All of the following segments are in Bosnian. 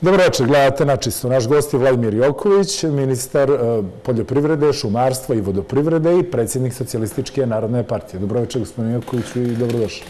Dobro večer, gledate načisto. Naš gost je Vladimir Joković, ministar eh, poljoprivrede, šumarstva i vodoprivrede i predsjednik Socialističke narodne partije. Dobro večer, gospodin Jokoviću i dobrodošli.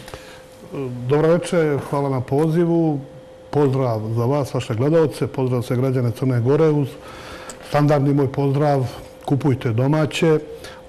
Dobro večer, hvala na pozivu. Pozdrav za vas, vaše gledalce, pozdrav sve građane Crne Gore uz standardni moj pozdrav, kupujte domaće,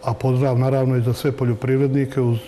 a pozdrav naravno i za sve poljoprivrednike uz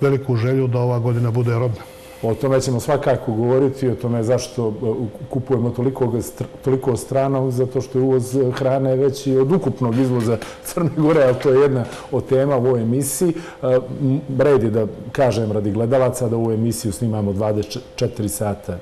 veliku želju da ova godina bude rodna. O tome ćemo svakako govoriti, o tome zašto e, kupujemo toliko strana, zato što je uvoz e, hrane veći od ukupnog izvoza Crne Gore, ali to je jedna od tema u ovoj emisiji. E, red je da kažem radi gledalaca da u emisiju snimamo 24 sata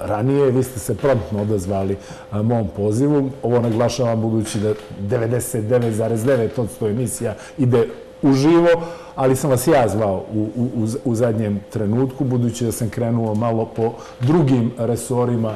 ranije. Vi ste se promptno odazvali mom pozivu. Ovo naglašavam budući da 99,9% emisija ide uživo ali sam vas ja zvao u u, u zadnjem trenutku, budući da sam krenuo malo po drugim resorima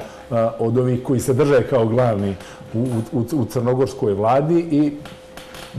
od ovih koji se drže kao glavni u, u, u crnogorskoj vladi i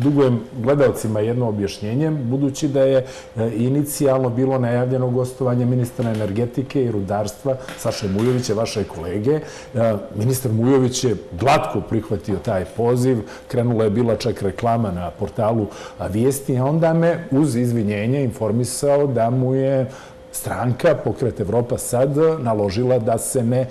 dugujem gledalcima jedno objašnjenje, budući da je e, inicijalno bilo najavljeno gostovanje ministra energetike i rudarstva Saše Mujovića, vaše kolege. E, ministar Mujović je glatko prihvatio taj poziv, krenula je bila čak reklama na portalu Vijesti, a onda me uz izvinjenje informisao da mu je stranka Pokret Evropa sad naložila da se ne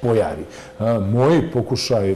pojavi. E, moj pokušaj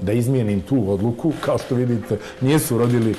da izmijenim tu odluku. Kao što vidite, nijesu rodili e,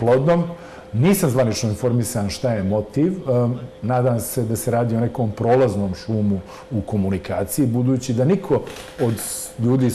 plodom. Nisam zvanično informisan šta je motiv. E, nadam se da se radi o nekom prolaznom šumu u komunikaciji, budući da niko od ljudi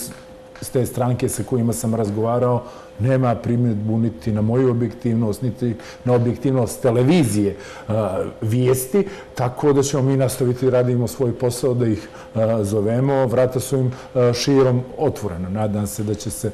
s te stranke sa kojima sam razgovarao nema primjedbu niti na moju objektivnost, niti na objektivnost televizije e, vijesti, tako da ćemo mi nastaviti radimo svoj posao da ih e, zovemo. Vrata su im e, širom otvorena. Nadam se da će se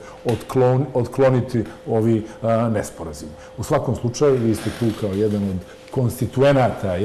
otkloniti ovi nesporazimi. U svakom slučaju, vi ste tu kao jedan od konstituenata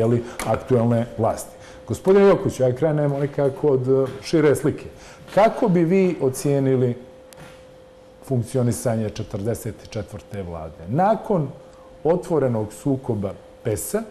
aktuelne vlasti. Gospodine Jokuć, ja krenemo nekako od šire slike. Kako bi vi ocijenili funkcionisanje 44. vlade. Nakon otvorenog sukoba PES-a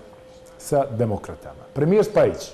sa demokratama. Premijer Spajić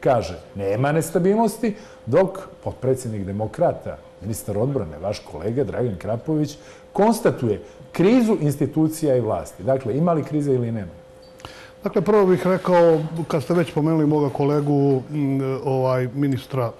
kaže nema nestabilnosti, dok potpredsjednik demokrata, ministar odbrane, vaš kolega Dragan Krapović, konstatuje krizu institucija i vlasti. Dakle, ima li krize ili nema? Dakle, prvo bih rekao, kad ste već pomenuli moga kolegu, mm, ovaj ministra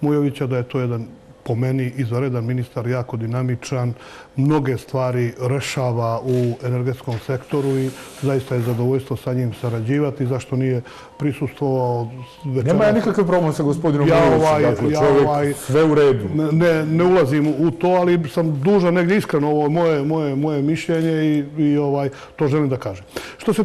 Mujovića, da je to jedan po meni izvaredan ministar, jako dinamičan, mnoge stvari rešava u energetskom sektoru i zaista je zadovoljstvo sa njim sarađivati. Zašto nije prisustvovao večera? Nema je nikakav problem sa gospodinom Milovićem, ovaj, dakle čovjek ovaj, sve u redu. Ne, ne ulazim u to, ali sam dužan negdje iskreno, ovo je moje, moje, moje mišljenje i, i ovaj, to želim da kažem. Što se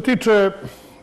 tiče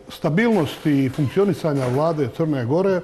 stabilnosti i funkcionisanja vlade Crne Gore,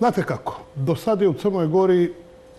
Znate kako, do sada je u Crnoj Gori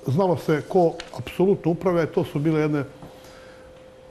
znalo se ko apsolutno upravlja to su bile jedne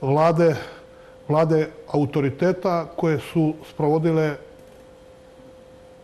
vlade, vlade autoriteta koje su sprovodile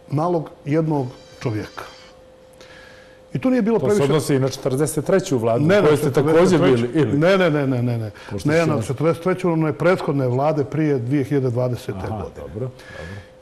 nalog jednog čovjeka. I to nije bilo previše... To se odnosi i na 43. vladu ne, koje ste također bili, ili? Ne, ne, ne, ne, ne. Ne, ne na 43. ono je prethodne vlade prije 2020. Aha, godine. dobro, dobro.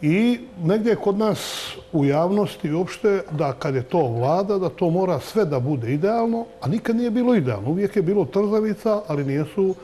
I negdje je kod nas u javnosti uopšte da kad je to vlada, da to mora sve da bude idealno, a nikad nije bilo idealno. Uvijek je bilo trzavica, ali nijesu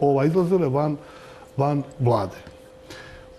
ova, izlazile van, van vlade.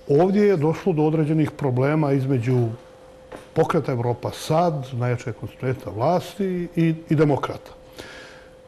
Ovdje je došlo do određenih problema između pokreta Evropa sad, najjače konstituenta vlasti i, i demokrata.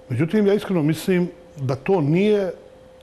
Međutim, ja iskreno mislim da to nije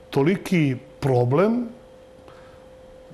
toliki problem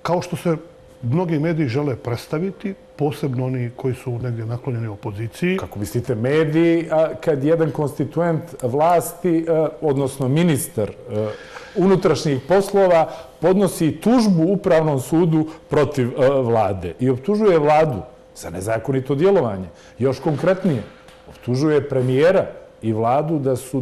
kao što se mnogi mediji žele predstaviti, posebno oni koji su negdje naklonjeni opoziciji. Kako mislite, mediji, kad jedan konstituent vlasti, e, odnosno ministar e, unutrašnjih poslova, podnosi tužbu upravnom sudu protiv e, vlade i optužuje vladu za nezakonito djelovanje. Još konkretnije, optužuje premijera i vladu da su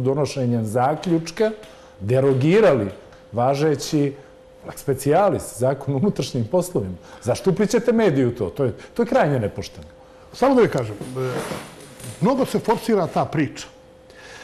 donošenjem zaključka derogirali važeći Lex specialis, zakon o unutrašnjim poslovima. Zašto uplićete mediju to? To je, to je krajnje nepošteno. Samo da vi kažem, e, mnogo se forsira ta priča.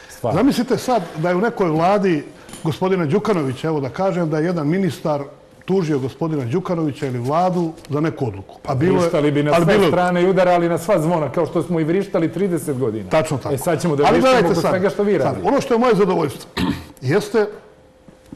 Stvarno. Zamislite sad da je u nekoj vladi gospodina Đukanovića, evo da kažem, da je jedan ministar tužio gospodina Đukanovića ili vladu za neku odluku. A bilo je, Vrištali bi na sve bilo je- strane i udarali na sva zvona, kao što smo i vrištali 30 godina. Tačno tako. E sad ćemo da vrištamo sad, svega što vi radite. Ono što je moje zadovoljstvo jeste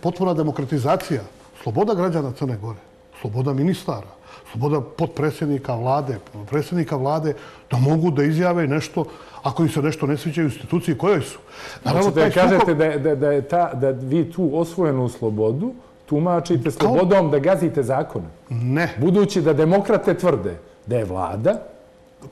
potpuna demokratizacija, sloboda građana Crne Gore, sloboda ministara, sloboda potpredsjednika vlade, predsjednika vlade, da mogu da izjave nešto, ako im se nešto ne sviđa u instituciji kojoj su. Hoćete da taj kažete da, da, da, je ta, da vi tu osvojenu slobodu tumačite slobodom da gazite zakone. Ne, Budući da demokrate tvrde da je vlada,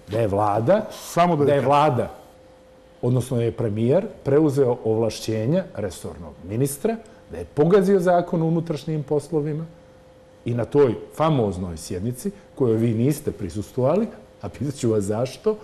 da je vlada, samo da, da je vlada, odnosno da je premijer preuzeo ovlašćenja resornog ministra, da je pogazio zakon o unutrašnjim poslovima i na toj famoznoj sjednici, kojoj vi niste prisustovali, a pitat ću vas zašto,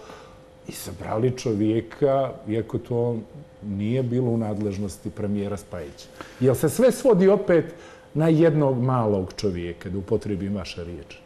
i sabrali čovjeka, iako to nije bilo u nadležnosti premijera Spajića. Jel se sve svodi opet na jednog malog čovjeka, da upotrebim vaša riječ?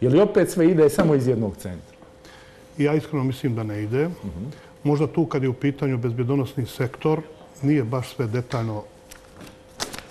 Je li opet sve ide samo iz jednog centra? Ja iskreno mislim da ne ide. Možda tu kad je u pitanju bezbjedonosni sektor, nije baš sve detaljno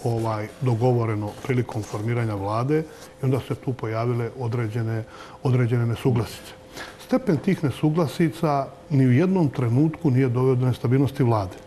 ovaj dogovoreno prilikom formiranja vlade i onda se tu pojavile određene, određene nesuglasice. Stepen tih nesuglasica ni u jednom trenutku nije doveo do nestabilnosti vlade.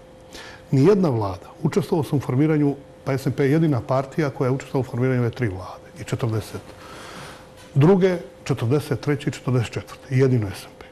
Nijedna vlada. Učestvovao sam u formiranju, pa SMP je jedina partija koja je učestvovala u formiranju ove tri vlade i 40 druge 43. i 44. Jedino SMP.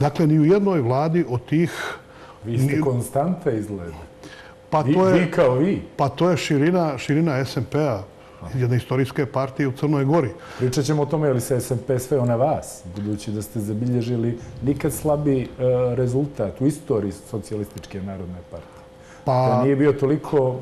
Dakle, ni u jednoj vladi od tih... Vi ste konstanta izgleda. Pa Vi, to vi je, kao vi. pa to je širina, širina SMP-a, jedne istorijske partije u Crnoj Gori. Pričat ćemo o tome je li se SMP sveo na vas, budući da ste zabilježili nikad slabi e, rezultat u istoriji socijalističke narodne partije. Da Pa, nije bio toliko,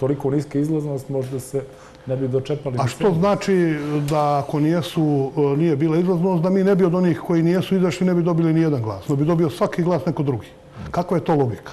toliko niska izlaznost, možda se ne bi dočepali. a što znači da ako nijesu, nije bila izlaznost, da mi ne bi od onih koji nijesu izašli ne bi dobili ni jedan glas, no bi dobio svaki glas neko drugi. Kakva je to logika?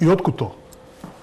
I otkud to?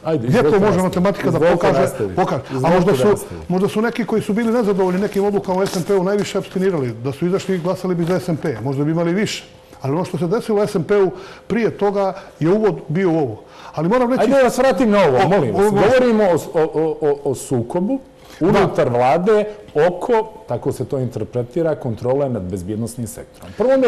Ajde, Gdje to može matematika da pokaže? pokaže. A možda su, možda su neki koji su bili nezadovoljni nekim odlukama u SMP-u najviše abstinirali. Da su izašli i glasali bi za SMP. Možda bi imali više. Ali ono što se desilo u SMP-u prije toga je uvod bio ovo. Ali moram reći... Ajde da vas vratim na ovo, molim vas. ovo- Govorimo o, o, o, o sukobu unutar vlade oko, tako se to interpretira, kontrole nad bezbjednostnim sektorom. Prvo mi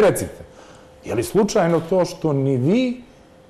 recite, je li slučajno to što ni vi,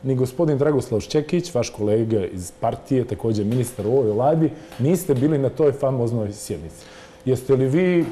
ni gospodin Dragoslav Šćekić, vaš kolega iz partije, također ministar u ovoj vladi, niste bili na toj famoznoj sjednici? Jeste li vi eh,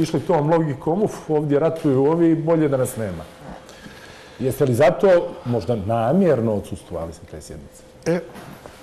išli tom logikom, uf, ovdje ratuju ovi, bolje da nas nema? Jeste li zato možda namjerno odsustvovali sa te sjednice? E,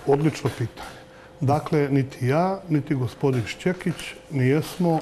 odlično pitanje. Dakle, niti ja, niti gospodin Šćekić nijesmo,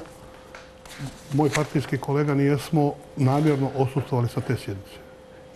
moj partijski kolega nijesmo namjerno osustovali sa te sjednice.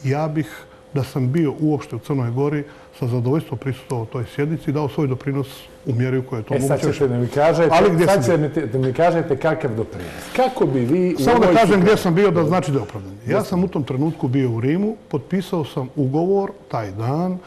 Ja bih, da sam bio uopšte u Crnoj Gori, sa zadovoljstvom prisustovao toj sjednici i dao svoj doprinos u mjeri u kojoj je to E sad moguće. ćete da mi kažete, Ali gdje sad ćete da mi kažete kakav doprinos. Kako bi vi... u Samo da kažem gdje sam bio da znači da je opravdan. Ja sam u tom trenutku bio u Rimu, potpisao sam ugovor taj dan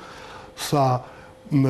sa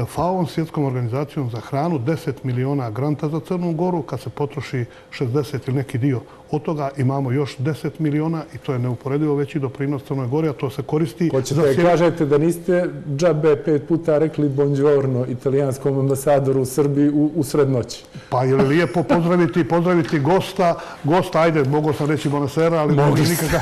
FAO-om, svjetskom organizacijom za hranu, 10 miliona granta za Crnu Goru. Kad se potroši 60 ili neki dio od toga, imamo još 10 miliona i to je neuporedivo veći doprinos Crnoj Gori, a to se koristi Hoćete da sjevер- kažete da niste džabe pet puta rekli buongiorno italijanskom ambasadoru u Srbiji u, u sred noći. Pa je li lijepo pozdraviti, pozdraviti gosta, gosta, ajde, mogao sam reći bonasera, ali Mogli nikakav,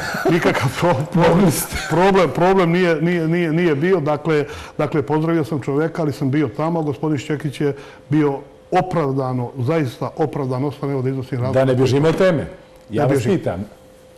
nikakav pro- problem, problem, problem nije, nije, nije, nije bio. Dakle, dakle, pozdravio sam čovjeka, ali sam bio tamo. Gospodin Šćekić je bio opravdano, zaista opravdano, ostane da iznosim razlog. Da ne bježimo od teme. Ja vas pitam,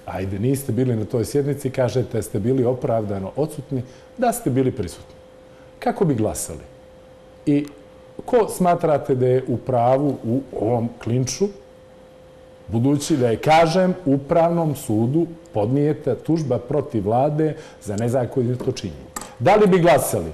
ajde, niste bili na toj sjednici, kažete ste bili opravdano odsutni, da ste bili prisutni. Kako bi glasali? I ko smatrate da je u pravu u ovom klinču, budući da je, kažem, u pravnom sudu podnijeta tužba protiv vlade za nezakonito činjenje? Da li bi glasali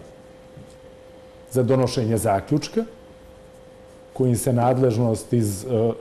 za donošenje zaključka, kojim se nadležnost iz e,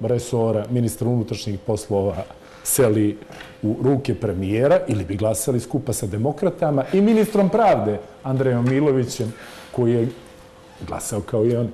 resora ministra unutrašnjih poslova seli u ruke premijera ili bi glasali skupa sa demokratama i ministrom pravde Andrejom Milovićem koji je glasao kao i on.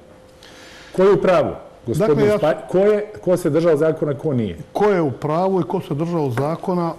Ko je u pravu? Gospodin Dakle, ja- Spaj- ko, je, ko se držao zakona, ko nije? Ko je u pravu i ko se držao zakona,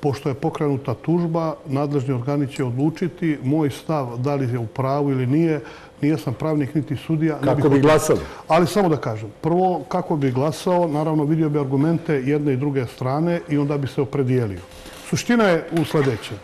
pošto je pokrenuta tužba, nadležni organi će odlučiti moj stav da li je u pravu ili nije. Nije sam pravnik niti sudija. Kako bi glasao? Ali samo da kažem. Prvo, kako bi glasao, naravno vidio bi argumente jedne i druge strane i onda bi se opredijelio. Suština je u sljedećem.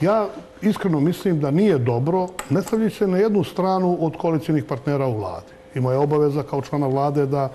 Ja iskreno mislim da nije dobro ne se na jednu stranu od koalicijnih partnera u vladi. I moja obaveza kao člana vlade da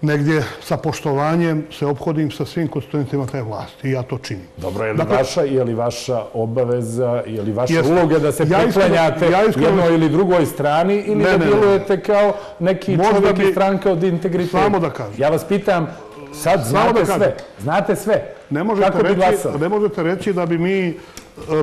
negdje sa poštovanjem se obhodim sa svim konstituentima te vlasti i ja to činim. Dobro, je li, dakle, vaša, je li vaša obaveza, je li vaša jesno, uloga da se ja priklanjate ja jednoj ili drugoj strani ili ne, da djelujete kao neki čovjek bi, stranka od integriteta? Samo da kažem. Ja vas pitam, sad znate sve, znate sve. Ne možete, Kako reći, ne možete reći da bi mi e,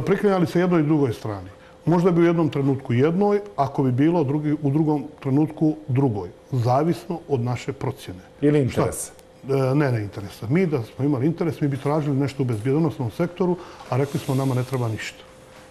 priklanjali se jednoj i drugoj strani. Možda bi u jednom trenutku jednoj, ako bi bilo drugi, u drugom trenutku drugoj. Zavisno od naše procjene. Ili interesa? E, ne, ne interesa. Mi da smo imali interes, mi bi tražili nešto u bezbjedonosnom sektoru, a rekli smo nama ne treba ništa.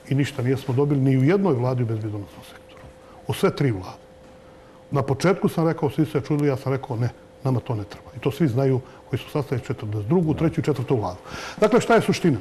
I ništa nijesmo dobili ni u jednoj vladi u bezbjedonosnom sektoru. O sve tri vlade. Na početku sam rekao, svi se čudili, ja sam rekao ne, nama to ne treba. I to svi znaju koji su sastavili 42. treću i četvrtu vladu. Dakle, šta je suština?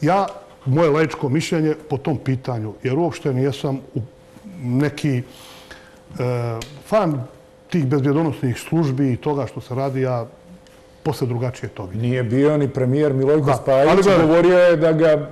Ja moje laičko mišljenje po tom pitanju, jer uopšte nijesam neki e, fan tih bezbjedonosnih službi i toga što se radi, ja posle drugačije to vidim. Nije bio ni premijer Milojko Spajić, govorio je da ga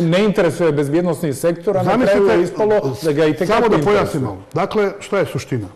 ne interesuje bezbjednostni sektor, a na kraju je ispalo da ga i tekako Samo da pojasnim malo. Dakle, šta je suština?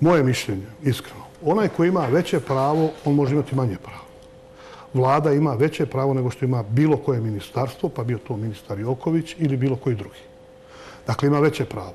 Moje mišljenje, iskreno. Onaj koji ima veće pravo, on može imati manje pravo vlada ima veće pravo nego što ima bilo koje ministarstvo, pa bio to ministar Joković ili bilo koji drugi. Dakle, ima veće pravo.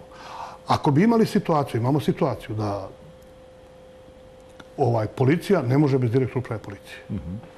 Ako bi imali situaciju, imamo situaciju da ovaj policija ne može bez direktora uprave policije.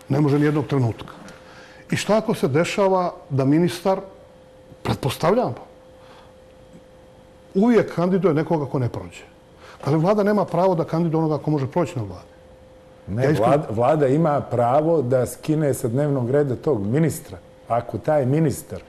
Ne može ni jednog trenutka. I šta ako se dešava da ministar, pretpostavljam, uvijek kandiduje nekoga ko ne prođe. Dakle, vlada nema pravo da kandiduje onoga ko može proći na vlade. Ne, vlada, ima pravo da skine sa dnevnog reda tog ministra. Ako taj ministar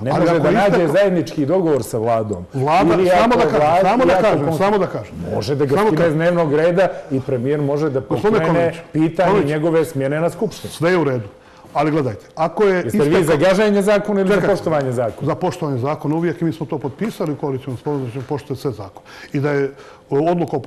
ne može da nađe zajednički dogovor sa vladom. Vlada, samo da kažem, samo da kažem, samo da kažem. Može da ga skine s dnevnog reda i premijer može da pokrene pitanje njegove smjene na skupštini. Sve je u redu. Ali gledajte, ako je... Jeste vi za gaženje zakona ili za poštovanje zakona? Za poštovanje zakona uvijek i mi smo to potpisali u koalicijom spomenutom da ćemo poštovati sve zakon. I da je odluka o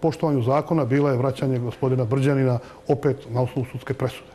poštovanju zakona bila je vraćanje gospodina Brđanina opet na osnovu sudske presude.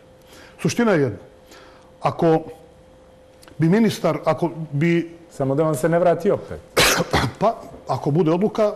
Suština je jedna. Ako bi ministar, ako bi... Samo da vam se ne vrati opet. Pa, ako bude odluka,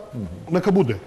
neka bude.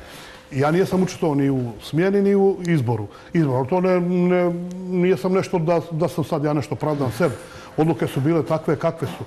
Ja nijesam učito ni u smjeni, ni u izboru. Izbor, to ne, ne, nijesam nešto da, da sam sad ja nešto pravdan sebe. Odluke su bile takve kakve su.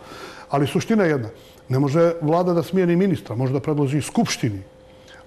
Ali suština je jedna. Ne može vlada da smijeni ministra, može da predloži skupštini.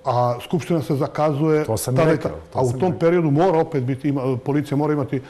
A skupština se zakazuje... To sam tada, rekao. a u tom periodu mora opet biti, ima, policija mora imati,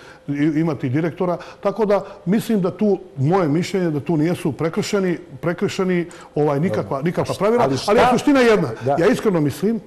imati direktora. Tako da mislim da tu, moje mišljenje, da tu nijesu prekršeni, prekršeni ovaj, nikakva, nikakva pravila. Ali, šta? ali je suština jedna. Da. Ja iskreno mislim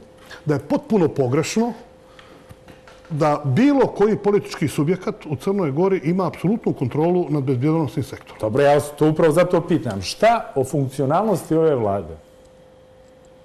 da je potpuno pogrešno da bilo koji politički subjekat u Crnoj Gori ima apsolutnu kontrolu nad bezbjedonosnim sektorom. Dobro, ja to upravo zato pitam. Šta o funkcionalnosti ove vlade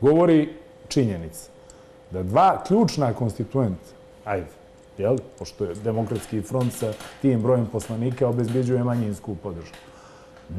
govori činjenica da dva ključna konstituenta, ajde, jel, pošto je demokratski front sa tim brojem poslanika obezbjeđuje manjinsku podršku,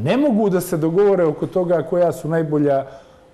ne mogu da se dogovore oko toga koja su najbolja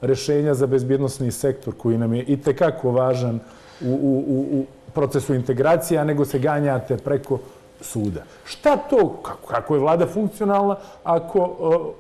rešenja za bezbjednostni sektor koji nam je i tekako važan u, u, u, u procesu integracija, nego se ganjate preko suda. Šta to, kako, kako je vlada funkcionalna, ako o,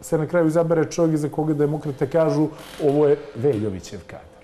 se na kraju izabere čovjek za koga demokrate kažu ovo je Veljovićev kadar?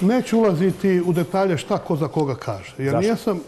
Neću ulaziti u detalje šta ko za koga kaže. Jer Zašto? nijesam,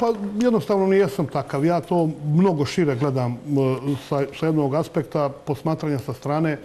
Pa jednostavno nijesam takav. Ja to mnogo šire gledam sa, sa jednog aspekta posmatranja sa strane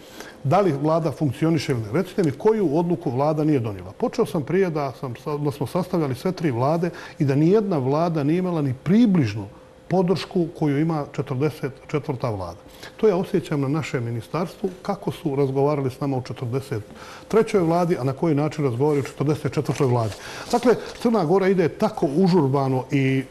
da li vlada funkcioniše ili ne. Recite mi koju odluku vlada nije donijela. Počeo sam prije da, sam, da smo sastavljali sve tri vlade i da nijedna vlada nije imala ni približno podršku koju ima 44. vlada. To ja osjećam na našem ministarstvu, kako su razgovarali s nama u 43. vladi, a na koji način razgovaraju u 44. vladi. Dakle, Crna Gora ide tako užurbano i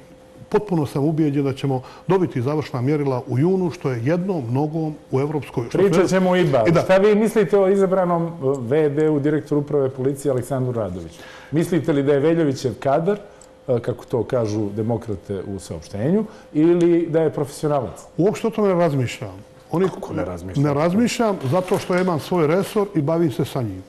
potpuno sam ubijeđen da ćemo dobiti završna mjerila u junu, što je jednom mnogom u Evropskoj... Pričat ćemo i ba. Šta vi mislite o izabranom VD u direktoru uprave policije Aleksandru Radoviću? Mislite li da je Veljovićev kadar kako to kažu demokrate u saopštenju, ili da je profesionalac? Uopšte o tome ne razmišljam. Oni, Kako ne razmišljam? Ne razmišljam zato što imam svoj resor i bavim se sa njim.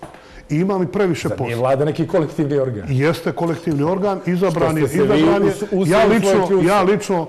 I imam i previše posla. Zar nije vlada neki kolektivni organ? Jeste kolektivni organ, izabran je. Izabran je. Ja lično, ja lično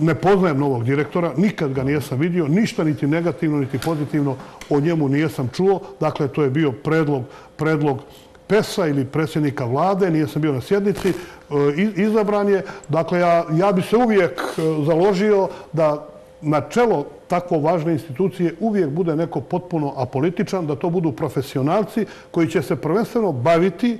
ne poznajem novog direktora, nikad ga nijesam vidio, ništa niti negativno, niti pozitivno o njemu nijesam čuo. Dakle, to je bio predlog, predlog PES-a ili predsjednika vlade, nijesam bio na sjednici, e, E, izabran je. Dakle, ja, ja bi se uvijek e, založio da na čelo takvo važne institucije uvijek bude neko potpuno apolitičan, da to budu profesionalci koji će se prvenstveno baviti,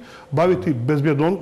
baviti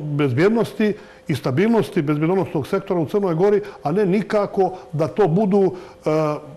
bezbjednosti i stabilnosti bezbjednostnog sektora u Crnoj Gori, a ne nikako da to budu uh,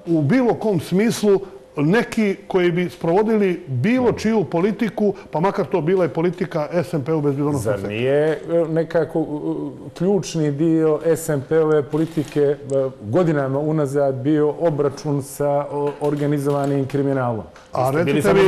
u bilo kom smislu neki koji bi sprovodili bilo čiju politiku, pa makar to bila i politika SMP u bezbjednostnog sektora. Zar nije e, nekako e, ključni dio SMP-ove politike godinama unazad bio obračun sa organizovanim kriminalom? A recite mi,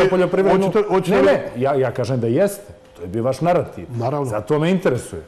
hoćete... Ne, ne, ja kažem da jeste. To je bio vaš narativ. Naravno. Zato me interesuje.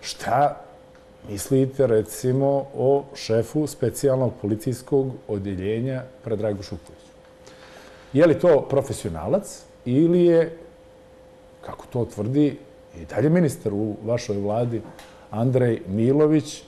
Šta mislite, recimo, o šefu specijalnog policijskog odjeljenja Predragu Šukoviću? Je li to profesionalac ili je, kako to tvrdi, i dalje ministar u vašoj vladi, Andrej Milović,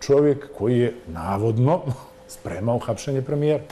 čovjek koji je navodno spremao hapšenje premijera?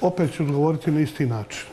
Opet ću odgovoriti na isti način.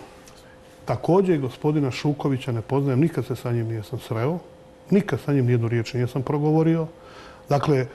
Također gospodina Šukovića ne poznajem, nikad se sa njim nijesam sreo, nikad sa njim nijednu riječ nisam progovorio. Dakle,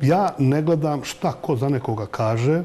ja ne gledam šta ko za nekoga kaže,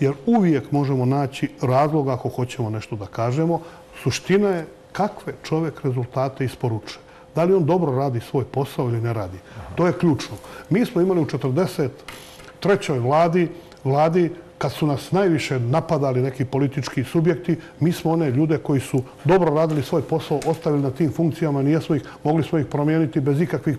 jer uvijek možemo naći razlog ako hoćemo nešto da kažemo. Suština je kakve čovjek rezultate isporuče. Da li on dobro radi svoj posao ili ne radi. To je ključno. Mi smo imali u 43. vladi, vladi kad su nas najviše napadali neki politički subjekti, mi smo one ljude koji su dobro radili svoj posao, ostavili na tim funkcijama, nijesmo ih, mogli smo ih promijeniti bez ikakvih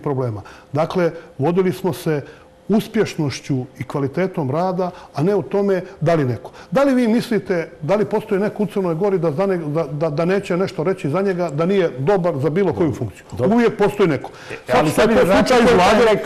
problema. Dakle, vodili smo se uspješnošću i kvalitetom rada, a ne u tome da li neko. Da li vi mislite, da li postoji neko u Crnoj Gori da, da, da, da neće nešto reći za njega, da nije dobar za bilo koju funkciju? Uvijek postoji neko. E, ali sad, znate,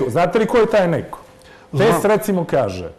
znate li ko je taj neko? Test recimo kaže,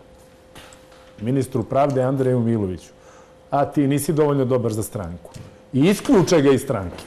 ministru pravde Andreju Miloviću, a ti nisi dovoljno dobar za stranku. I isključe ga iz stranke.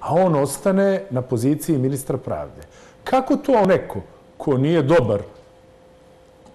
A on ostane na poziciji ministra pravde. Kako to neko ko nije dobar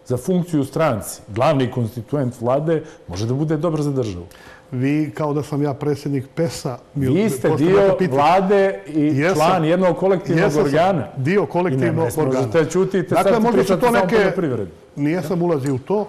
za funkciju stranci, glavni konstituent vlade, može da bude dobar za državu? Vi, kao da sam ja predsjednik PES-a... Vi ste dio vlade i član jednog kolektivnog organa. Dio kolektivnog organa. Ne možete čutiti, dakle, sad pričate samo poljoprivredu. Nijesam ulazio u to.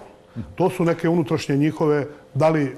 To su neke unutrašnje njihove, da li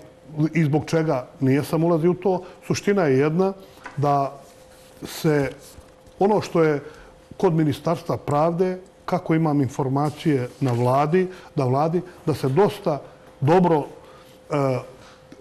i zbog čega nije sam ulazi u to. Suština je jedna da se ono što je kod Ministarstva pravde, kako imam informacije na vladi, da vladi, da se dosta dobro e,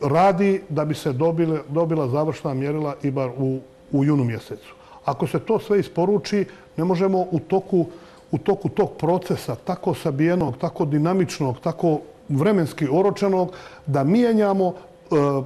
radi da bi se dobile, dobila završna mjerila i bar u, u junu mjesecu. Ako se to sve isporuči, ne možemo u toku u toku tog procesa, tako sabijenog, tako dinamičnog, tako vremenski oročenog, da mijenjamo e, e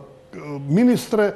ministre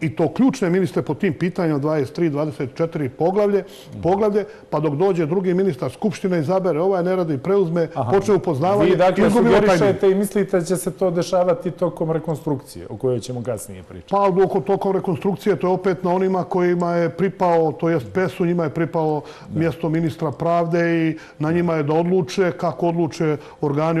i to ključne ministre po tim pitanjima 23, 24 poglavlje, poglavlje, pa dok dođe drugi ministar Skupštine izabere ovaj ne radi, preuzme, počne upoznavanje. Vi dakle sugerišete i mislite da će se to dešavati tokom rekonstrukcije, o kojoj ćemo kasnije pričati? Pa oko tokom rekonstrukcije, to je opet na onima kojima je pripao, to jest PES-u, njima je pripao mjesto ministra pravde i na njima je da odluče kako odluče organi,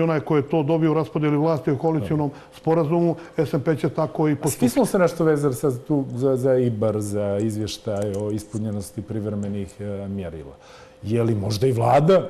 onaj koji je to dobio u raspodijeli vlasti u koalicijonom sporazumu, SMP će tako i postupiti. Svi smo se nešto vezali sa tu za, za IBAR, za izvještaj o ispunjenosti privremenih e, mjerila. Je li možda i vlada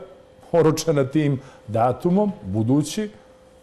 oročena tim datumom, budući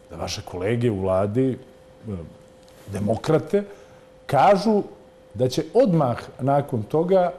da vaše kolege u vladi, e, demokrate, kažu da će odmah nakon toga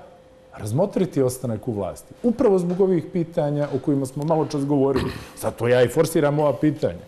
razmotriti ostanak u vlasti. Upravo zbog ovih pitanja o kojima smo malo čas govorili. Zato ja i forsiram ova pitanja.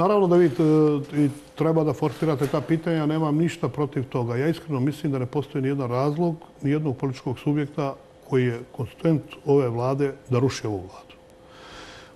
Naravno da vi e, treba da forsirate ta pitanja, nemam ništa protiv toga. Ja iskreno mislim da ne postoji nijedan razlog, nijednog političkog subjekta koji je konstituent ove vlade da ruši ovu vladu.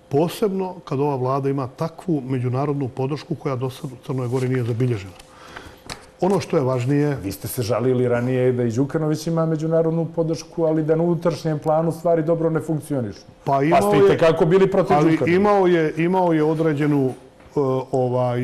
Posebno kad ova vlada ima takvu međunarodnu podršku koja do sad u Crnoj Gori nije zabilježena. ono što je važnije... Vi ste se žalili ranije da i Đukanović ima međunarodnu podršku, ali da na unutrašnjem planu stvari dobro ne funkcionišu. Pa, pa ste i tekako bili protiv ali Đukanovića. Imao je, imao je određenu E, ovaj,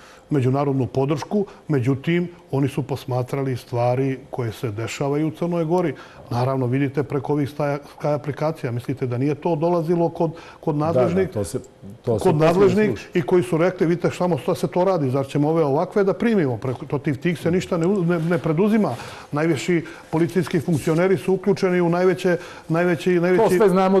međunarodnu podršku, međutim, oni su posmatrali stvari koje se dešavaju u Crnoj Gori. Naravno, vidite preko ovih Sky aplikacija. Mislite da nije to dolazilo kod, kod nadležnih, da, da, to se, to se kod nadležnih i koji su rekli, vidite samo što se to radi, zar ćemo ove ovakve da primimo? Protiv tih se ništa ne, ne, ne preduzima. Najviši policijski funkcioneri su uključeni u najveće, najveće, najveće to sve znamo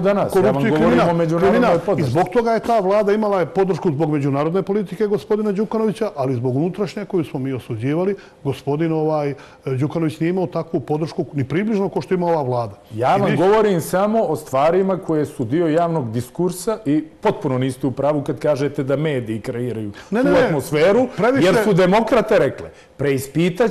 danas. Ja međunarodnoj podršci. I zbog toga je ta vlada imala je podršku zbog međunarodne politike gospodina Đukanovića, ali zbog unutrašnje koju smo mi osuđivali, gospodin ovaj, Đukanović nije imao takvu podršku ni približno ko što ima ova vlada. Ja vam govorim samo o stvarima koje su dio javnog diskursa i potpuno niste u pravu kad kažete da mediji kreiraju ne, ne, tu atmosferu, previše... jer su demokrate rekle preispitat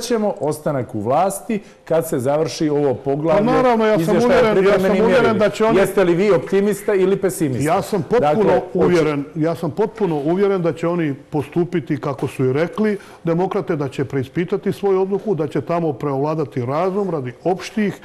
ćemo ostanak u vlasti kad se završi ovo poglavlje pa naravno, ja sam uvjeren, ja sam uvjeren da će oni... Jeste li vi optimista ili pesimista? Ja sam potpuno, dakle, uvjeren, ja sam potpuno uvjeren da će oni postupiti kako su i rekli demokrate, da će preispitati svoju odluku, da će tamo preovladati razum radi opštih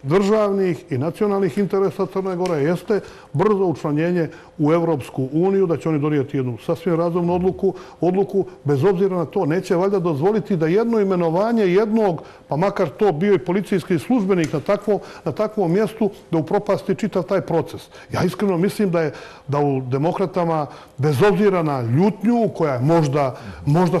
državnih i nacionalnih interesa Crne Gore jeste brzo učlanjenje u Evropsku uniju, da će oni donijeti jednu sasvim razumnu odluku, odluku, bez obzira na to, neće valjda dozvoliti da jedno imenovanje jednog, pa makar to bio i policijski službenik na takvom, na takvom mjestu, da upropasti čitav taj proces. Ja iskreno mislim da je da u demokratama, bez obzira na ljutnju, koja je možda, možda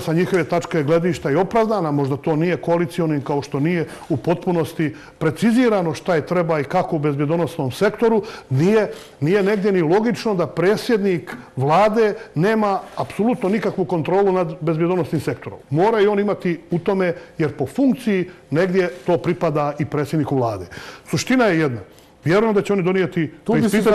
sa njihove tačke gledišta i opravdana, možda to nije koalicijonim kao što nije u potpunosti precizirano šta je treba i kako u bezbjedonosnom sektoru, nije, nije negdje ni logično da presjednik vlade nema apsolutno nikakvu kontrolu nad bezbjedonosnim sektorom. Mora i on imati u tome, jer po funkciji negdje to pripada i presjedniku vlade. Suština je jedna. Vjerujem da će oni donijeti tu se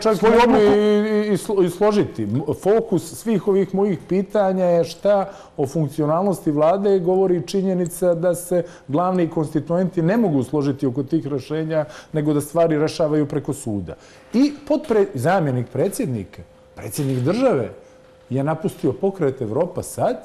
čak svoju odluku. I, i, složiti. Fokus svih ovih mojih pitanja je šta o funkcionalnosti vlade govori činjenica da se glavni konstituenti ne mogu složiti oko tih rešenja, nego da stvari rešavaju preko suda. I podpre, zamjenik predsjednika, predsjednik države, je napustio pokret Evropa sad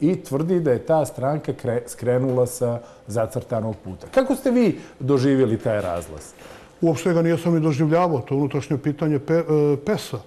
i tvrdi da je ta stranka skrenula sa zacrtanog puta. Kako ste vi doživjeli taj razlaz? Uopšte ga nijesam ni doživljavao, to je unutrašnje pitanje e, PES-a.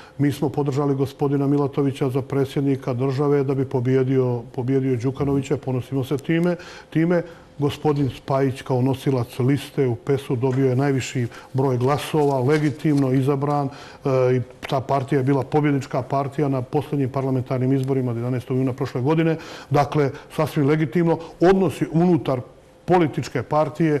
Mi smo podržali gospodina Milatovića za predsjednika države da bi pobjedio, pobjedio Đukanovića, ponosimo se time. Time gospodin Spajić kao nosilac liste u PES-u dobio je najviši broj glasova, legitimno izabran e, i ta partija je bila pobjednička partija na posljednjim parlamentarnim izborima 11. juna prošle godine. Dakle, sasvim legitimno. Odnosi unutar političke partije,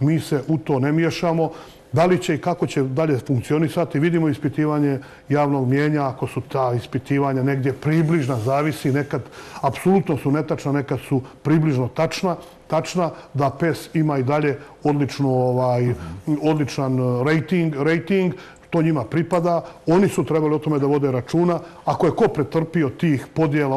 mi se u to ne miješamo. Da li će i kako će dalje funkcionisati, vidimo ispitivanje javnog mijenja, ako su ta ispitivanja negdje približna, zavisi, nekad apsolutno su netačna, nekad su približno tačna, tačna da PES ima i dalje odličnu, ovaj, odličan rating, rating, to njima pripada. Oni su trebali o tome da vode računa. Ako je ko pretrpio tih podijela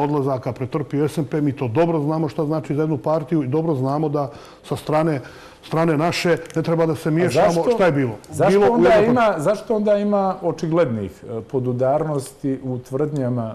odlazaka, pretrpio SMP, mi to dobro znamo šta znači za jednu partiju i dobro znamo da sa strane strane naše, ne treba da se miješamo. Šta je bilo? Zašto, bilo onda, ima, zašto onda ima očiglednih e, podudarnosti u tvrdnjama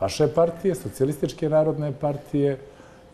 vaše partije, socijalističke narodne partije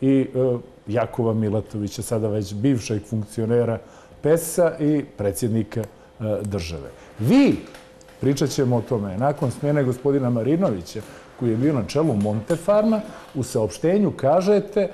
i e, Jakova Milatovića, sada već bivšeg funkcionera PES-a i predsjednika e, države. Vi, pričat ćemo o tome, nakon smjene gospodina Marinovića, koji je bio na čelu Montefarma, u saopštenju kažete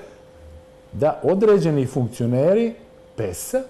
da određeni funkcioneri PES-a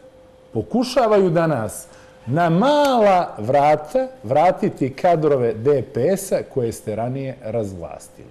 pokušavaju danas na mala vrata vratiti kadrove DPS-a koje ste ranije razvlastili.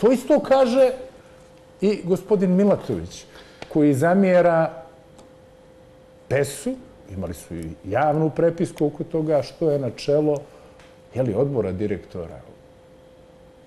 To isto kaže i gospodin Milatović, koji zamjera PES-u, imali su i javnu prepisku oko toga što je na čelo jeli, odbora direktora.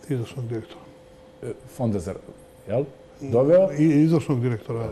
Izvršnog direktora. E, fonda za... Jel? Doveo? I izvršnog direktora.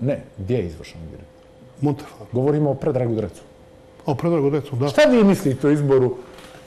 Ne, gdje je izvršan direktor? Montefar. Govorimo o Predragu Drecu. O Predragu Drecu, da. Šta vi mislite o izboru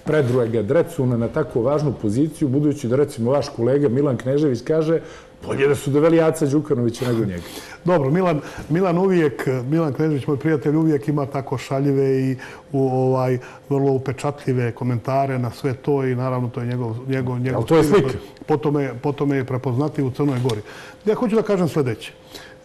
Predraga Drecu na tako važnu poziciju, budući da recimo vaš kolega Milan Knežević kaže Bolje da su doveli Aca Đukanovića nego njega. Dobro, Milan, Milan uvijek, Milan Knežević, moj prijatelj, uvijek ima tako šaljive i u, ovaj, vrlo upečatljive komentare na sve to i naravno to je njegov, njegov, njegov to je slika. Potom je, potom je prepoznati u Crnoj Gori. Ja hoću da kažem sljedeće.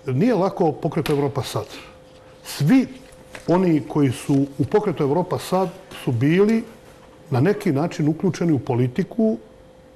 Nije lako pokretu Evropa sad. Svi oni koji su u pokretu Evropa sad su bili na neki način uključeni u politiku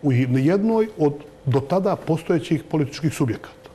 u jednoj od do tada postojećih političkih subjekata.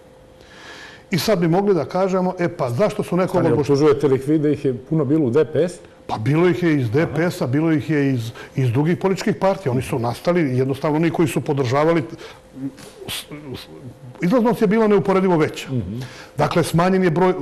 I sad bi mogli da kažemo, e pa zašto su nekog... Ali optužujete li vi da ih je puno bilo u DPS? Pa bilo ih je iz DPS-a, bilo ih je iz, iz drugih političkih partija. Oni su nastali, jednostavno oni koji su podržavali, izlaznost je bila neuporedivo veća. Dakle, smanjen je broj,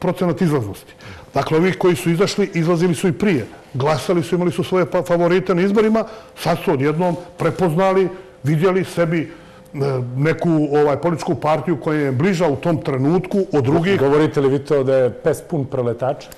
procenat izlaznosti. Dakle, ovi koji su izašli, izlazili su i prije. Glasali su, imali su svoje favorite na izborima, sad su odjednom prepoznali vidjeli sebi e, neku ovaj političku partiju koja je bliža u tom trenutku od drugih. Govorite li vi to da je pes pun preletača?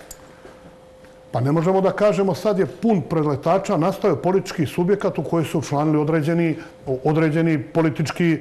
Pa ne možemo da kažemo sad je pun preletača, nastao politički subjekat u kojoj su učlanili određeni, određeni politički, e,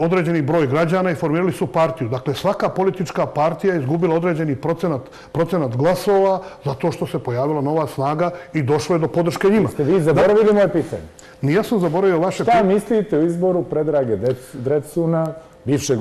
određeni broj građana i formirali su partiju. Dakle, svaka politička partija je izgubila određeni procenat, procenat glasova zato što se pojavila nova snaga i došlo je do podrške njima. Ste vi zaboravili moje pitanje? Nijesam zaboravio vaše... Šta mislite o izboru Predrage Drecuna, bivšeg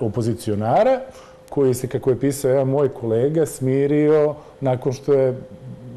opozicionara, koji se, kako je pisao jedan moj kolega, smirio nakon što je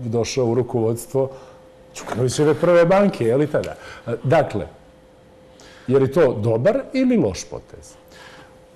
došao u rukovodstvo Čukanovićeve prve banke, je li tada? Dakle, je li to dobar ili loš potez?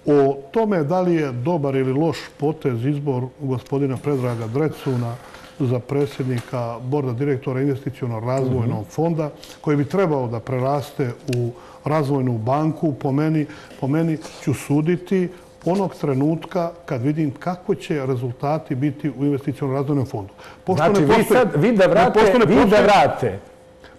O tome da li je dobar ili loš potez izbor gospodina Predraga Drecuna, za predsjednika borda direktora investicijonog razvojnog mhm. fonda, koji bi trebao da preraste u razvojnu banku, po meni, po meni ću suditi onog trenutka kad vidim kako će rezultati biti u investicijonom razvojnom fondu. Pošto znači, vi, sad, vi da vrate, vi da vrate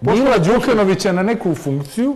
Mila Đukanovića na neku funkciju,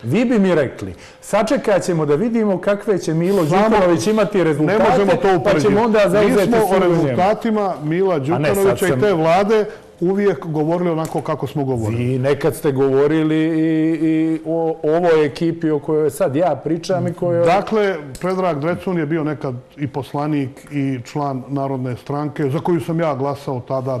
Vi bi mi rekli, sačekat ćemo da vidimo kakve će Milo Đukanović imati rezultate, ne možemo to pa ćemo onda zauzeti Mi smo o rezultatima Mila Đukanovića i te vlade uvijek govorili onako kako smo govorili. Vi nekad ste govorili i, i o ovoj ekipi o kojoj sad ja pričam i kojoj... Dakle, Predrag Drecun je bio nekad i poslanik i član Narodne stranke, za koju sam ja glasao tada,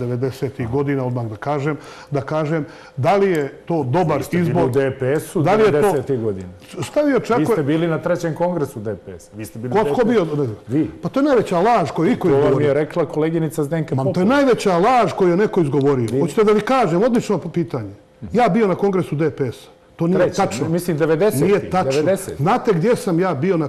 90. godina, odmah da kažem, da kažem, da li je to dobar izbor... Vi ste bili u DPS-u 90. godina. Šta vi očekuje... Vi ste bili na trećem kongresu DPS. Vi ste bili Ko, ko bio? Vi. Pa to je najveća laž koju iko. To vam je rekla koleginica Zdenka Popov. To je najveća laž koju je neko izgovorio. Hoćete da li kažem, odlično pitanje. Ja bio na kongresu DPS-a. To nije Treći, tačno. Mislim 90. Nije tačno. 90. Znate gdje sam ja bio na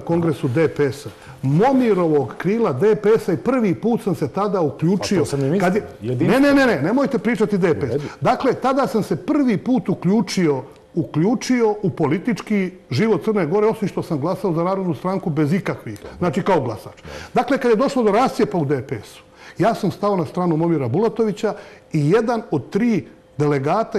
kongresu DPS-a? Momirovog krila DPS-a i prvi put sam se tada uključio. Pa to sam Kad je... Ne, ne, ne, ne, nemojte pričati DPS. Dakle, tada sam se prvi put uključio uključio u politički život Crne Gore, osim što sam glasao za Narodnu stranku bez ikakvih, znači kao glasač. Dakle, kad je došlo do rascijepa u DPS-u, ja sam stao na stranu Momira Bulatovića i jedan od tri delegata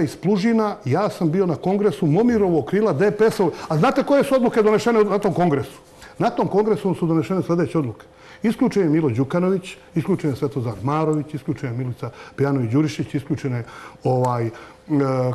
iz Plužina, ja sam bio na kongresu Momirovo krila DPS-ova. A znate koje su odluke donešene na tom kongresu? Na tom kongresu su donešene sljedeće odluke. Isključen je Milo Đukanović, isključen je Svetozar Marović, isključen je Milica Pejanović-Đurišić, isključen je ovaj, e,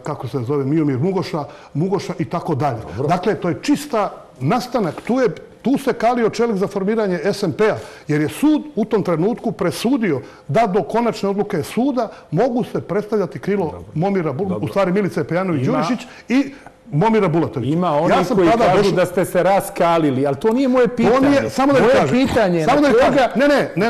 kako se zove, Mijomir Mugoša, Mugoša i tako dalje. Dakle, to je čista nastanak. Tu je tu se kalio čelik za formiranje SMP-a, jer je sud u tom trenutku presudio da do konačne odluke suda mogu se predstavljati krilo Momira, u stvari Milice Pejanović-Đurišić i Momira Bulatović. Ima oni ja koji kažu da ste se raskalili, ali to nije moje pitanje. Nije, samo da moje kažem. pitanje samo da koga... Ne, ne, ne,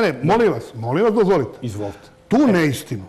ne, molim vas, molim vas, dozvolite. Izvolite. Tu neistinu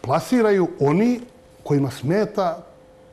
plasiraju oni kojima smeta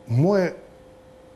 moje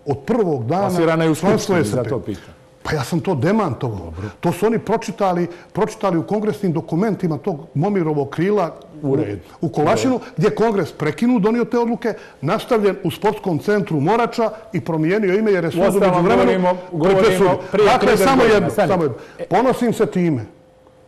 od prvog dana... Plasirana je u skupštini, za to pitam. Pa ja sam to demantovao. To su oni pročitali, pročitali u kongresnim dokumentima tog Momirovog krila u, u Kolašinu, gdje kongres prekinu, donio te odluke, nastavljen u sportskom centru Morača i promijenio ime jer je sud umeđu vremenu govorimo Dakle, samo jedno, samo jedno. Ponosim se time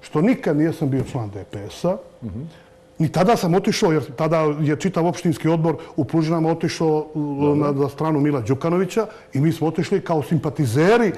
što nikad nijesam bio član DPS-a, Ni tada sam otišao, jer tada je čitav opštinski odbor u Plužinama otišao na, na stranu Mila Đukanovića i mi smo otišli kao simpatizeri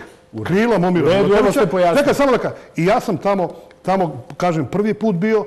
krila Momira Đukanovića. Neka, samo neka. I ja sam tamo, tamo, kažem, prvi put bio,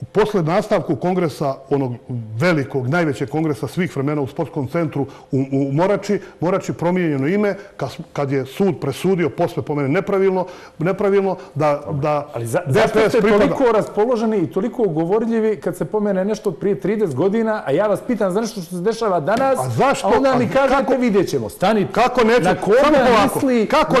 posle nastavku kongresa, onog velikog, najvećeg kongresa svih vremena u sportskom centru u, u Morači, Morači promijenjeno ime, kad, kad je sud presudio, posle po mene nepravilno, nepravilno da, da Ali za, zašto ste pripada... toliko raspoloženi i toliko govorljivi kad se pomene nešto od prije 30 godina, a ja vas pitam za nešto što se dešava danas, a, zašto? a onda mi kažete kako, vidjet ćemo, stanite. Kako neću, na samo misli... kako,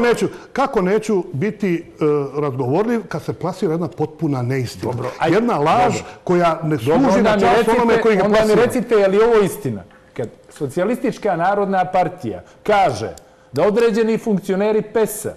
neću, kako neću biti uh, razgovorljiv kad se plasira jedna potpuna neistina. Dobro, aj, jedna laž dobro. koja ne služi na čast onome koji ga plasira. Onda mi recite, je li ovo istina? Kad socijalistička narodna partija kaže da određeni funkcioneri PES-a,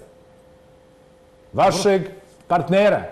vašeg partnera,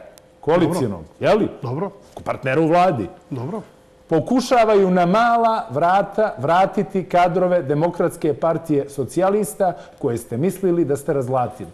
koalicijonog, je li? Dobro. Partnera u vladi. Dobro. Pokušavaju na mala vrata vratiti kadrove demokratske partije socijalista koje ste mislili da ste razlatili.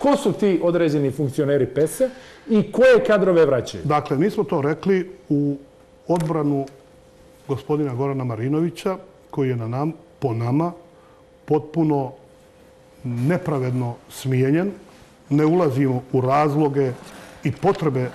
Ko su ti određeni funkcioneri PES-a i koje kadrove vraćaju? Dakle, mi smo to rekli u odbranu gospodina Gorana Marinovića, koji je na nam, po nama potpuno nepravedno smijenjen. Ne ulazimo u razloge i potrebe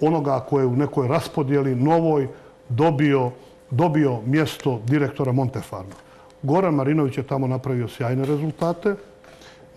onoga koje je u nekoj raspodijeli novoj dobio, dobio mjesto direktora Montefarma. Goran Marinović je tamo napravio sjajne rezultate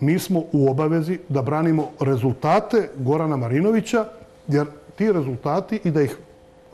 mi smo u obavezi da branimo rezultate Gorana Marinovića, jer ti rezultati, i da ih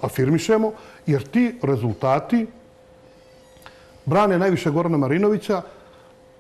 afirmišemo, jer ti rezultati brane najviše Gorana Marinovića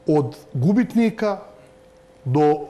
od gubitnika do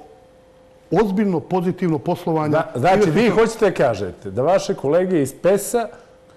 ozbiljno pozitivno poslovanja. Da, znači, vi hoćete kažete da vaše kolege iz PES-a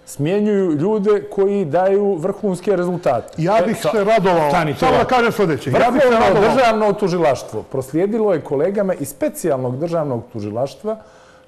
smjenjuju ljude koji daju vrhunske rezultate. Ja bih se radovao, samo da kažem sljedeće. Ja bih se radovao. državno tužilaštvo proslijedilo je kolegama iz specijalnog državnog tužilaštva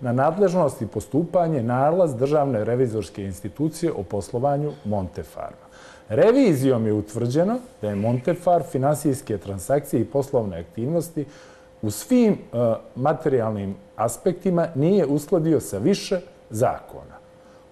na nadležnost i postupanje nalaz državne revizorske institucije o poslovanju Montefarma. Revizijom je utvrđeno da je Montefar finansijske transakcije i poslovne aktivnosti u svim e, materijalnim aspektima nije uskladio sa više zakona.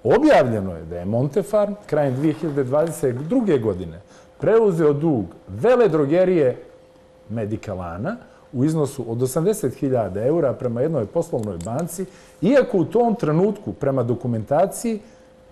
Objavljeno je da je Montefarm krajem 2022. godine preuzeo dug vele drogerije Medikalana u iznosu od 80.000 eura prema jednoj poslovnoj banci, iako u tom trenutku prema dokumentaciji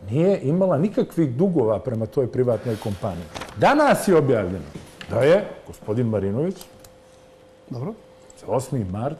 nije imala nikakvih dugova prema toj privatnoj kompaniji. Danas je objavljeno da je gospodin Marinović Dobro. za 8. mart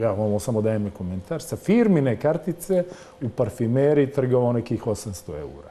ja vam samo dajem mi komentar, sa firmine kartice u parfimeri trgovao nekih 800 eura.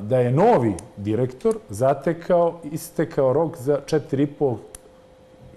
Da je novi direktor zatekao, istekao rok za 4,5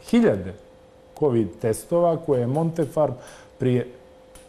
hiljade COVID testova koje je Montefarm prije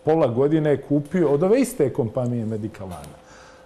pola godine kupio od ove iste kompanije Medikalana.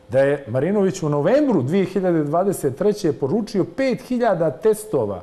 Da je Marinović u novembru 2023. poručio 5000 testova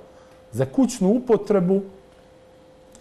za kućnu upotrebu,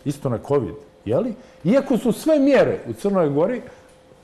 isto na COVID, Jeli? Iako su sve mjere u Crnoj Gori,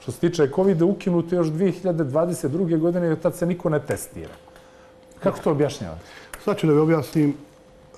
što se tiče COVID-a, ukinute još 2022. godine, jer tad se niko ne testira. Kako to objašnjava? Sad ću da vi objasnim.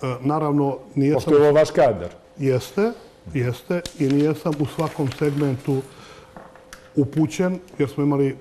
E, naravno, nije Pošto je ovo vaš kadar. Jeste, jeste. I nije sam u svakom segmentu upućen, jer smo imali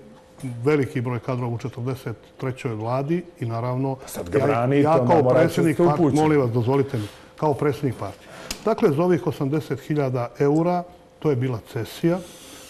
veliki broj kadrova u 43. vladi i naravno... Sad ga branite, ja, kao predsjednik partije, molim vas, dozvolite mi, kao predsjednik partije. Dakle, za ovih 80.000 eura, to je bila cesija,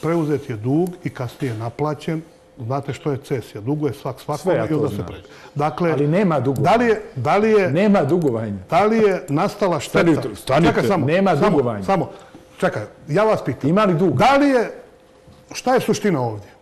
preuzet je dug i kasnije naplaćen. Znate što je cesija? Dugo je svak svako Sve ja i onda se pre. Dakle, Ali nema dugovanja. Da li je, da li je, nema dugovanja. Da li je nastala šteta? Stanite, stanite. Čekaj, samo, nema dugovanja. Samo, čekaj, ja vas pitam. Ima li dug? Da li je, šta je suština ovdje?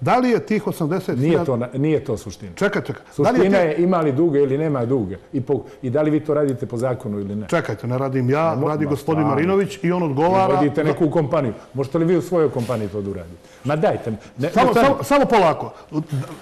Da li je tih 80 nije to, nije to suština. Čekaj, čekaj. Suština da li je, je ima li duga ili nema duga. I, po, I da li vi to radite po zakonu ili ne. Čekajte, ne radim ja, ne, radi gospodin stvarno. Marinović i on odgovara... Vi vodite neku kompaniju. Možete li vi u svojoj kompaniji to da uradite? Ma dajte. Ne, samo, samo, samo polako.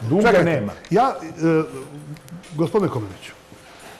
Duga čekajte. nema. Ja, e, gospodine Komeniću,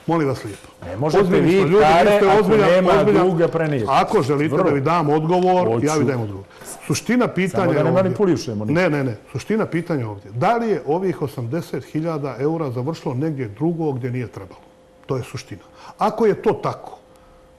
molim vas lijepo. Ne možete vi ljudi, pare ako nema duga prenijeti. Ako želite Vrlo. da vi dam odgovor, Hoću. ja vi dajem odgovor. Suština pitanja Samo da ne manipulišemo. Ne, ne, ne. Suština pitanja ovdje. Da li je ovih 80.000 eura završilo negdje drugo gdje nije trebalo? To je suština. Ako je to tako,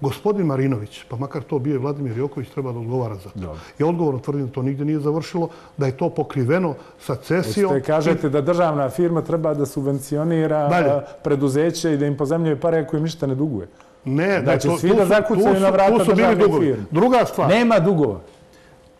gospodin Marinović, pa makar to bio Vladimir Joković, treba da odgovara za to. Dobre. Ja odgovorno tvrdim da to nigdje nije završilo, da je to pokriveno sa cesijom. Ste kažete da državna firma treba da subvencionira Dalje. preduzeće i da im pozemljaju pare koje im ništa ne duguje. Ne, znači, to, svi da zakucaju na vrata državne firme. Druga stvar. Nema dugova.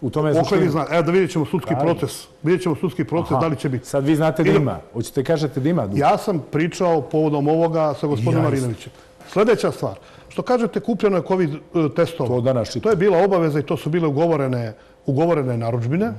U tome je suština. znate. Evo da vidjet ćemo sudski Pravi. proces. Vidjet ćemo sudski proces, Aha. da li će biti. Sad vi znate da ima. Hoćete kažete da ima? Ja sam pričao povodom ovoga sa gospodinom Marinovićem. Sljedeća stvar. Što kažete, kupljeno je COVID e, testova. To danas čitam. To je bila obaveza i to su bile ugovorene, ugovorene naručbine,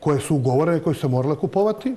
koje su ugovorene, koje su se morale kupovati,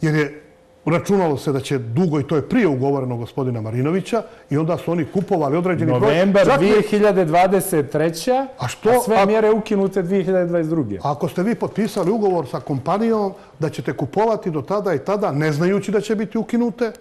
jer je računalo se da će dugo, i to je prije ugovoreno gospodina Marinovića, i onda su oni kupovali određeni broj. Novembar Čak ne- 2023. A što A sve mjere ukinute 2022. Ako ste vi potpisali ugovor sa kompanijom da ćete kupovati do tada i tada, ne znajući da će biti ukinute,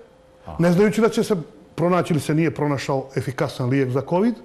ne znajući da će se pronaći ili se nije pronašao efikasan lijek za COVID,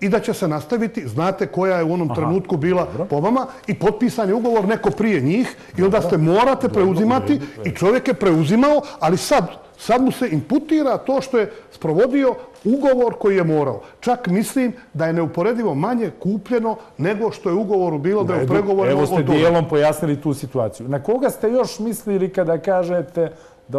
i da će se nastaviti, znate koja je u onom trenutku bila po vama, i potpisan je ugovor neko prije njih, i onda ste morate preuzimati, i čovjek je preuzimao, ali sad, sad mu se imputira to što je sprovodio ugovor koji je morao. Čak mislim da je neuporedivo manje kupljeno nego što je u ugovoru bilo da je u pregovorima Evo ste od dijelom pojasnili tu situaciju. Na koga ste još mislili kada kažete da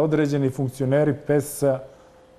određeni funkcioneri PES-a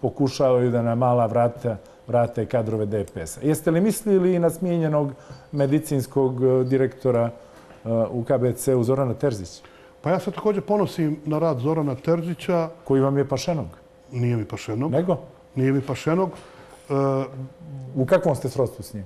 pokušavaju da na mala vrata vrate kadrove DPS-a? Jeste li mislili i na smijenjenog medicinskog eh, direktora eh, u KBC-u Zorana Terzića, Pa ja se također ponosim na rad Zorana Terzića, koji vam je pašenog? nije mi pašenog, Nego? nije mi pašenog. E, U kakvom ste srodstvu s njim?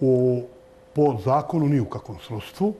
u, po zakonu ni u kakvom srodstvu.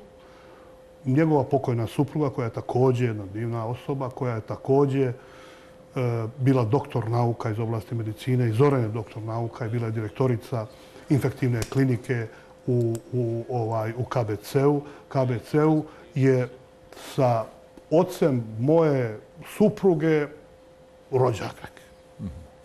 Njegova pokojna supruga, koja je također jedna divna osoba, koja je također e, bila doktor nauka iz oblasti medicine, i Zoran je doktor nauka i bila je direktorica infektivne klinike u, u, ovaj, u KBC-u. KBC-u je sa ocem moje supruge rođak neki.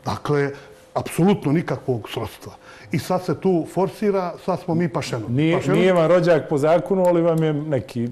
Dakle, apsolutno nikakvog srodstva. I sad se tu forsira, sad smo mi pašeno. Nije, Pašeno nije vam rođak po zakonu, ali vam je neki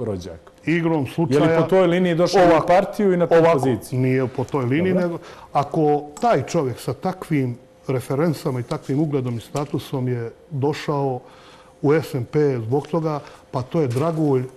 rođak. igrom Je slučaja... li po toj liniji došao Ovako, u partiju i na tu ovako, poziciju? Nije po toj liniji, nego ako taj čovjek sa takvim referencama i takvim ugledom i statusom je došao u SMP zbog toga, pa to je dragulj uh,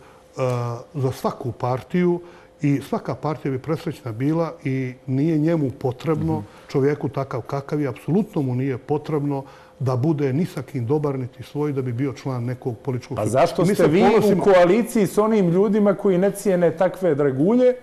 za svaku partiju i svaka partija bi presrećna bila i nije njemu potrebno, čovjeku takav kakav je, apsolutno mu nije potrebno da bude ni sa kim dobar niti svoj da bi bio član nekog političkog Pa zašto ste vi ponosimo- u koaliciji s onim ljudima koji ne cijene takve dragulje,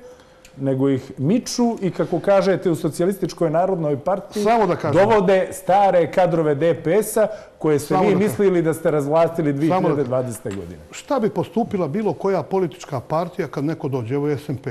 nego ih miču i, kako kažete, u socijalističkoj narodnoj partiji Samo da kažem. dovode stare kadrove DPS-a koje ste Samo vi da mislili da ste razvlastili Samo da 2020. godine. šta bi postupila bilo koja politička partija kad neko dođe, evo je SMP,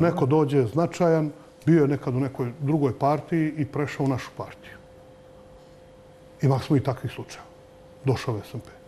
neko dođe značajan, bio je nekad u nekoj drugoj partiji i prešao u našu partiju. Imali smo i takvih slučaja. Došao je SMP.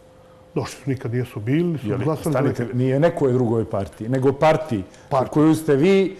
Došli su, nikad nijesu bili, su Jeli, glasali za stanite, neke- nije nekoj drugoj partiji, nego partiji Partiji. koju ste vi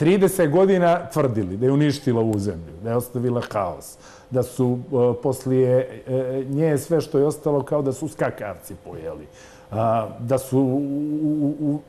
30 godina tvrdili da je uništila ovu zemlju, da je ostavila haos, da su e, poslije e, nje sve što je ostalo kao da su skakavci pojeli, a, da su u, u, u,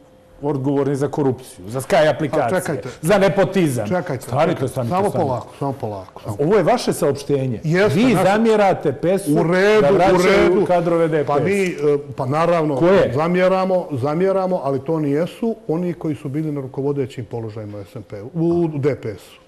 odgovorni za korupciju, za Sky aplikacije, čekajte. za nepotizam. Čekajte, Stanite, stanite, samo stanite. polako, samo polako. Samo. Ovo je vaše saopštenje. Jeste, Vi zamjerate PES-u U redu, da u redu. kadrove DPS. Pa mi, e, pa naravno, Koje? zamjeramo, zamjeramo, ali to nijesu oni koji su bili na rukovodećim položajima u SMP-u, u DPS-u.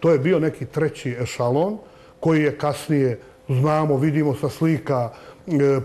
To je bio neki treći ešalon koji je kasnije, znamo, vidimo sa slika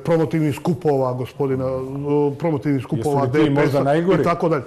promotivnih skupova gospodina, e, promotivnih skupova DPS-a i tako dalje.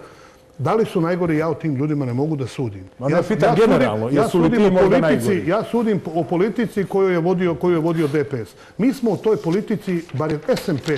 Da li su najgori, ja o tim ljudima ne mogu da sudim. Ma ne, pitam sudim- generalno, ja sudim o politici, najgori? ja sudim o politici koju je vodio, koju je vodio DPS. Mi smo u toj politici, bar je SMP,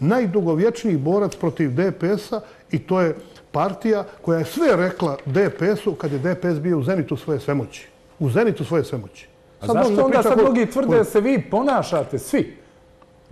najdugovječniji borac protiv DPS-a i to je partija koja je sve rekla DPS-u kad je DPS bio u zenitu svoje svemoći. U zenitu svoje svemoći. A zašto da onda sad mnogi tvrde da se vi ponašate svi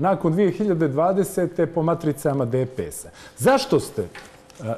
nakon 2020. po matricama DPS-a? Zašto ste, e,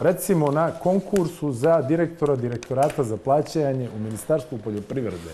recimo, na konkursu za direktora direktorata za plaćanje u Ministarstvu poljoprivrede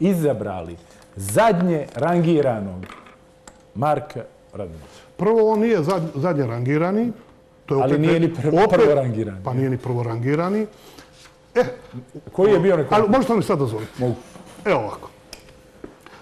izabrali zadnje rangiranog Marka Radonića? Prvo, on nije zad, zadnje rangirani. To je Ali opet nije ni prvo- prvorangirani. Pa nije ni prvorangirani. E, Koji je bio konkursu? možete li mi sad dozvoliti? Mogu. Evo ovako.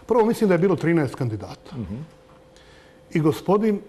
Prvo mislim da je bilo 13 kandidata. I gospodin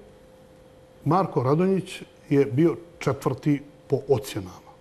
Marko Radonjić je bio četvrti po ocjenama.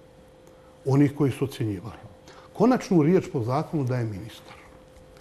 Onih koji su ocjenjivali. Konačnu riječ po zakonu daje ministar.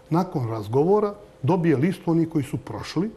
Nakon razgovora dobije listu onih koji su prošli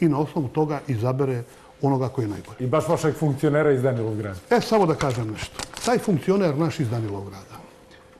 i na osnovu toga izabere onoga koji je najbolji. I baš vašeg funkcionera iz Danilovgrada. E, samo da kažem nešto. Taj funkcioner naš iz Danilovgrada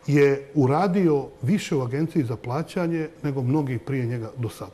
je uradio više u agenciji za plaćanje nego mnogi prije njega do sad.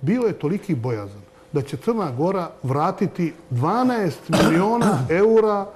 Bilo je toliki bojazan da će Crna Gora vratiti 12 miliona eura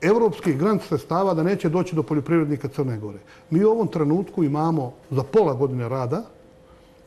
evropskih grant sredstava da neće doći do poljoprivrednika Crne Gore. Mi u ovom trenutku imamo za pola godine rada,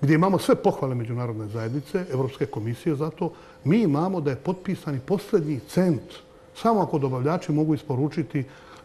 gdje imamo sve pohvale međunarodne zajednice, Evropske komisije za to, mi imamo da je potpisani posljednji cent, samo ako dobavljači mogu isporučiti,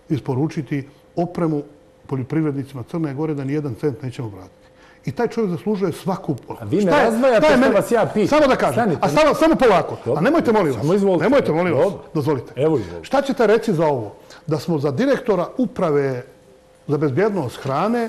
isporučiti opremu poljoprivrednicima Crne Gore, da nijedan cent nećemo vratiti. I taj čovjek zaslužuje svaku... A vi me razdvajate što vas ja pitam. Samo da kažem. A samo, samo polako. A nemojte, molim vas. Samo izvolite. Nemojte, molim vas. Dozvolite. Evo izvolite. Šta ćete reći za ovo? Da smo za direktora uprave za bezbjednost hrane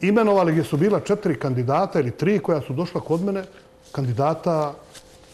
imenovali gdje su bila četiri kandidata ili tri koja su došla kod mene, kandidata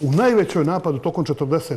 u najvećoj napadu tokom 40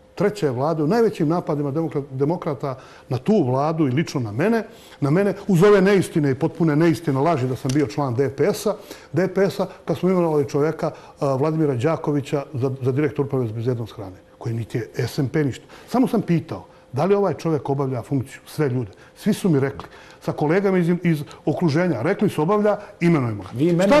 treće vlade, u najvećim napadima demokrata na tu vladu i lično na mene, na mene uz ove neistine i potpune neistine laži da sam bio član DPS-a, DPS-a kad smo imenovali čovjeka Vladimira Đakovića za, za direktor uprave za bezjednost hrane, koji niti je SMP ništa. Samo sam pitao da li ovaj čovjek obavlja funkciju, sve ljude. Svi su mi rekli, sa kolegama iz, iz okruženja, rekli su obavlja, imenujemo ga. Vi mene šta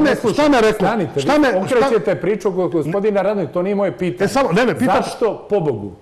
me, šta me rekli? Stanite, šta me, okrećete šta... priču gospodina Radnović, to nije moje pitanje. E, samo, ne, ne, pitam... Zašto, po Bogu,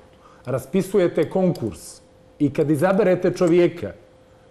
raspisujete konkurs i kad izaberete čovjeka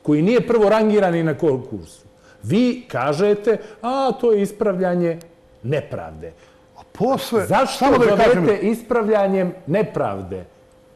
koji nije prvo rangirani na konkursu, vi kažete, a to je ispravljanje nepravde. A posle, Zašto samo da ispravljanjem nepravde?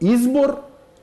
Izbor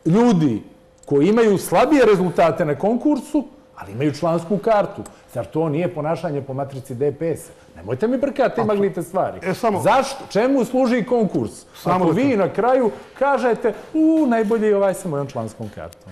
ljudi koji imaju slabije rezultate na konkursu, ali imaju člansku kartu. Zar to nije ponašanje po matrici DPS? Nemojte mi brkati, maglite stvari. E, samo... Zašto? Čemu služi konkurs? Samo Ako vi na kraju kažete, u, najbolje je ovaj sa mojom članskom kartom.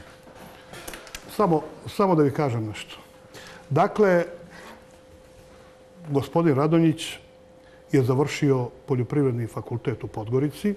Samo, samo da vi kažem nešto. Dakle, gospodin Radonjić je završio poljoprivredni fakultet u Podgorici,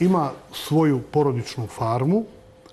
ima svoju porodičnu farmu,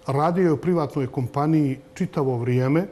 radio je u privatnoj kompaniji čitavo vrijeme,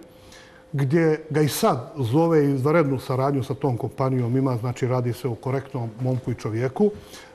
gdje ga i sad zove izvarednu saradnju sa tom kompanijom, ima, znači radi se o korektnom momku i čovjeku,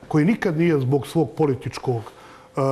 koji nikad nije zbog svog političkog uh,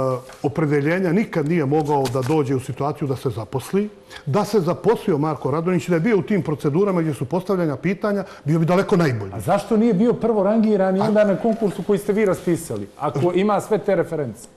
opredeljenja, nikad nije mogao da dođe u situaciju da se zaposli. Da se zaposlio Marko Radonić, da je bio u tim procedurama gdje su postavljanja pitanja, bio bi daleko najbolji. A zašto nije bio prvo rangiran i onda na konkursu koji ste vi raspisali, ako ima sve te reference?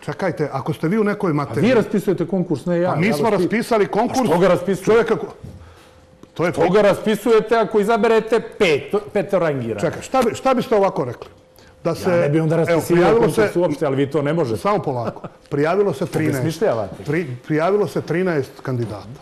Čekajte, ako ste vi u nekoj materiji... A vi raspisujete konkurs, ne ja. A mi smo raspisali konkurs... A što ga raspisujete? Čovjeka... To je to ga raspisujete ako izaberete pet, pet rangira. Čekaj, šta, bi, šta biste ovako rekli? Da se, ja ne bi onda raspisivao konkurs se, uopšte, ali vi to ne možete. Samo polako. Prijavilo se 13, pri, prijavilo se 13 kandidata.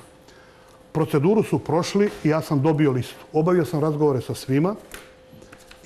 Proceduru su prošli i ja sam dobio listu. Obavio sam razgovore sa svima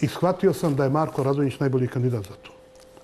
i shvatio sam da je Marko Radonjić najbolji kandidat za to.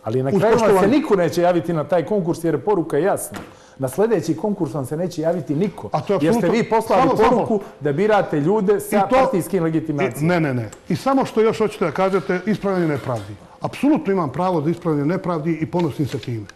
Ali na kraju vam se niko neće javiti na taj konkurs jer je poruka jasna. Na sljedeći konkurs vam se neće javiti niko. A to je jer ste vi poslali samo, poruku samo. da birate ljude sa to, partijskim legitimacijom. Ne, ne, ne. I samo što još hoćete da kažete, ispravljanje nepravdi. Apsolutno imam pravo za ispravljanje nepravdi i ponosim se time.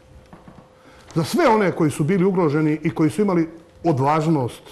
Za sve one koji su bili ugroženi i koji su imali odvažnost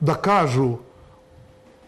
da kažu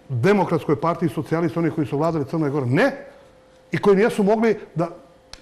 demokratskoj partiji socijalista, oni koji su vladali Crnoj Gore, ne, i koji nijesu mogli da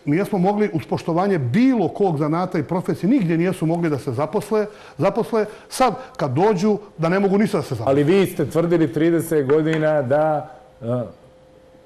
nijesmo mogli uz poštovanje bilo kog zanata i profesije, nigdje nijesu mogli da se zaposle, zaposle. Sad, kad dođu, da ne mogu ništa da se zaposle. Ali vi ste tvrdili 30 godina da uh,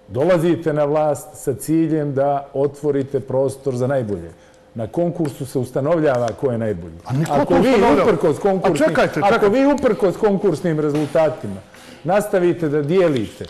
dolazite na vlast sa ciljem da otvorite prostor za najbolje. Na konkursu se ustanovljava ko je najbolji. Ako vi uprkos konkursnim, čekajte, čekajte. ako vi uprkos konkursnim rezultatima nastavite da dijelite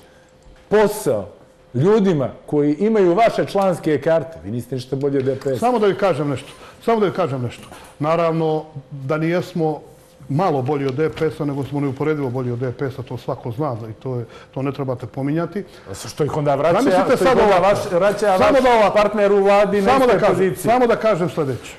posao ljudima koji imaju vaše članske karte, vi niste ništa bolje od DPS. Samo da vi kažem nešto. Samo da vi kažem nešto. Naravno, da nijesmo malo bolji od DPS-a, nego smo neuporedivo bolji od DPS-a, to svako zna i to, je, to ne trebate pominjati. Što ih onda vraća, Zamislite što ih onda vaš, vraća samo vaš da ova, partner u vladi na kažem, poziciji. Samo da kažem sljedeće.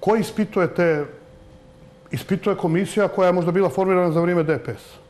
Ko ispitujete, ispituje komisija koja je možda bila formirana za vrijeme DPS-a?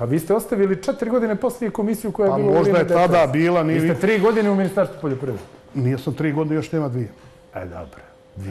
Pa vi ste ostavili četiri godine poslije komisiju koja je pa bila možda je tada bila... Vi ste tri godine u Ministarstvu poljoprivrede. Nije sam tri godine, još nema dvije. E, dobro.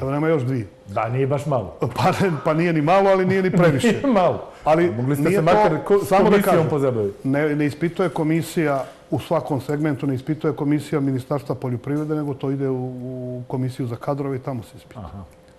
Evo nema još dvije. Da, nije baš malo. Pa, pa nije ni malo, ali nije ni previše. nije malo. Ali mogli ste se makar ko, s komisijom pozabaviti. Ne, ne ispituje komisija u svakom segmentu ne ispituje komisija Ministarstva poljoprivrede, nego to ide u komisiju za kadrove i tamo se ispituje.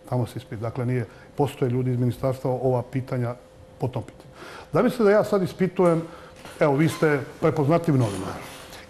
Tamo se ispituje. Dakle, nije, postoje ljudi iz ministarstva ova pitanja po tom pitanju. Zamislite da ja sad ispitujem, evo, vi ste prepoznatljiv novinar.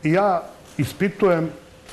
I ja ispitujem,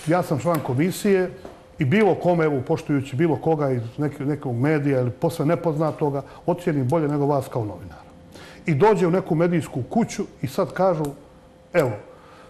ja sam član komisije i bilo kome, evo, poštujući bilo koga iz nekog medija ili posle nepoznatoga, ocijenim bolje nego vas kao novinara. I dođe u neku medijsku kuću i sad kažu, evo,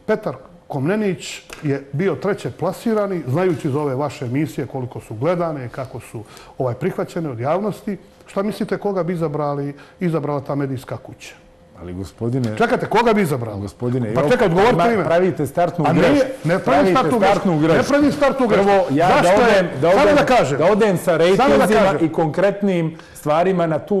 Petar Komnenić je bio treće plasirani, znajući za ove vaše emisije koliko su gledane i kako su ovaj prihvaćene od javnosti. Šta mislite koga bi izabrali, izabrala ta medijska kuća? Ali gospodine... Čekajte, koga bi izabrali? Gospodine, pa čekaj, odgovorite ime. Pravite startnu grešku. A ne, ne pravim startnu grešku. Ne pravim startnu grešku. Prvo, ja da odem, da, odem, da, kažem. da odem sa rejtinzima i konkretnim stvarima na tu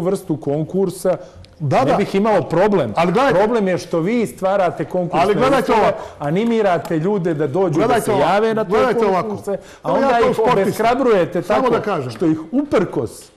vrstu konkursa, da, ne bih imao problem. Ali gledajte, problem je što vi stvarate konkurse, ali gledajte ovako. animirate ljude da dođu gledajte da se jave na te konkurse, a onda ja ih obeshrabrujete tako da kažem. što ih uprkos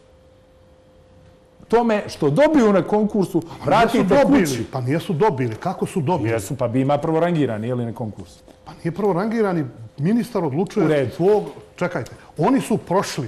tome što dobiju na konkursu, vratite dobili, kući. Pa nijesu dobili. Kako su dobili? Jesu, pa bi ima prvorangirani, je li na konkursu? Pa nije prvorangirani. Ministar odlučuje svog... Čekajte, oni su prošli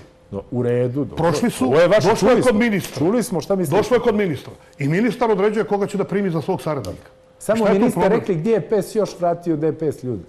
u redu. Prošli su, ovo je vaše, došlo je kod ministra. Čuli smo šta mislite. Došlo je kod ministra. I ministar određuje koga će da primi za svog saradnika. Samo mi niste rekli gdje je PES još vratio DPS ljudi.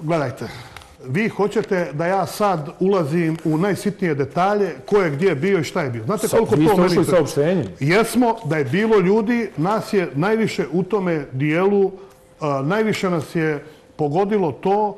Gledajte, vi hoćete da ja sad ulazim u najsitnije detalje ko je gdje bio i šta je bio. Znate koliko Sa, to meni... saopštenjem. Jesmo da je bilo ljudi, nas je najviše u tome dijelu, uh, najviše nas je pogodilo to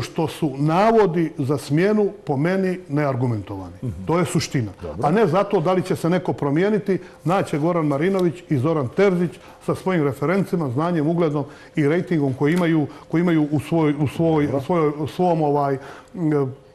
što su navodi za smjenu po meni neargumentovani. To je suština. A ne zato da li će se neko promijeniti, naće Goran Marinović i Zoran Terzić sa svojim referencima, znanjem, ugledom i rejtingom koji imaju, koji imaju u, svoj, u, svoj, u, svoj, u svom ovaj,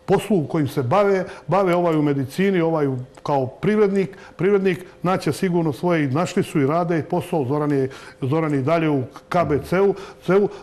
poslu kojim se bave, bave ovaj u medicini, ovaj kao privrednik, privrednik naće sigurno svoje i našli su i rade i posao Zoran je, Zoran je dalje u KBC-u.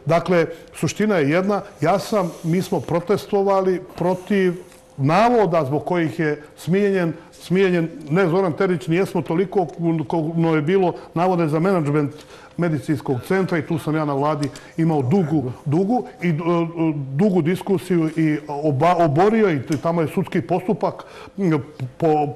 Dakle, suština je jedna, ja sam, mi smo protestovali protiv navoda zbog kojih je smijenjen, smijenjen ne Zoran Terić, nijesmo toliko, no je bilo navode za menadžment medicinskog centra i tu sam ja na vladi imao dugu, dugu i e, dugu diskusiju i oborio i tamo je sudski postupak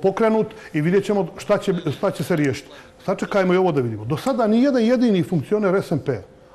pokrenut i vidjet ćemo šta će, šta će se riješiti. Sačekajmo i ovo da vidimo. Do sada ni jedan jedini funkcioner SMP,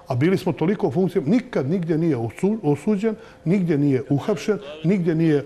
a bili smo toliko funkcija, nikad nigdje nije osuđen, nigdje nije uhapšen, nigdje nije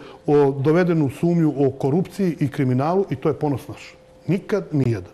doveden u sumnju o korupciji i kriminalu i to je ponos naš. Nikad nijedan.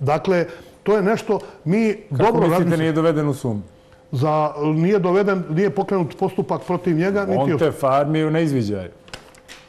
Dakle, To je nešto mi Kako dobro radimo. Kako mislite nije doveden u sum? Za, nije doveden, nije pokrenut postupak protiv njega. On niti te farmiju ne izviđaju.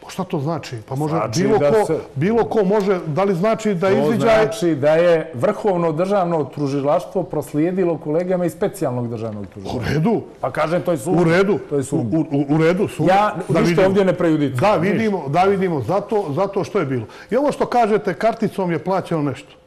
Pa šta to znači? Pa može znači bilo, ko, se... bilo ko može, da li znači da izviđaje... To znači da je vrhovno državno tužilaštvo proslijedilo kolegama iz specijalnog državnog tužilaštva. U redu. Pa kažem, to je sum. U redu. To je sum. U, u, u redu, sum. Ja da ništa ovdje ne prejudicam. Da vidimo, da vidimo, zato, zato što je bilo. I ovo što kažete, karticom je plaćeno nešto.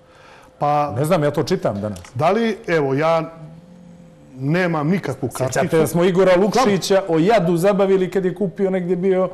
Pa, ne znam, ja to čitam danas. Da li, evo, ja nemam nikakvu karticu. Sjećate da smo Igora Lukšića o jadu zabavili kad je kupio negdje bio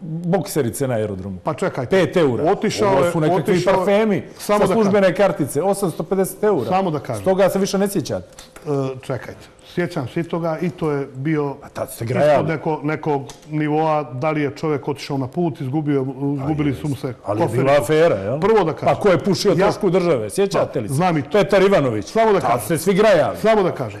bokserice na aerodromu. Pa čekajte. 5 eura. Otišao je... Ovo su nekakvi parfemi sa službene kartice. 850 eura. Samo da kažem. Stoga se više ne sjećate. E, čekajte sjećam se toga i to je bio ispod neko, nekog nivoa, da li je čovjek otišao na put, izgubio, izgubili su mu se Ali je bila afera, jel? Prvo da kažem. Pa ko je pušio ja, trošku države, sjećate li se? Znam i to. Petar Ivanović. Samo da kažem. se svi grajali. Samo da kažem.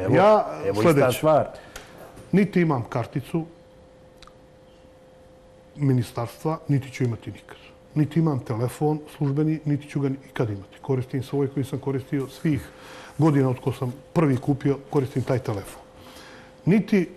Evo, ja evo sljedeći. stvar. Niti imam karticu ministarstva, niti ću imati nikad. Niti imam telefon službeni, niti ću ga ikad imati. Koristim svoj koji sam koristio svih godina od ko sam prvi kupio, koristim taj telefon. Niti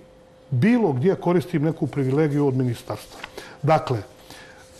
bilo gdje koristim neku privilegiju od ministarstva. Dakle,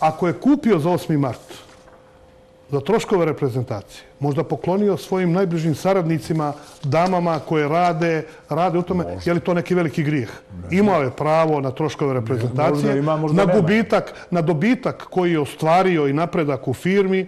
ako je kupio za 8. mart za troškove reprezentacije, možda poklonio svojim najbližim saradnicima, damama koje rade, rade u tome, je li to neki veliki grijeh? Imao je pravo na troškove reprezentacije, na gubitak, na dobitak koji je ostvario i napredak u firmi,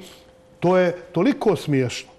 to je toliko smiješno.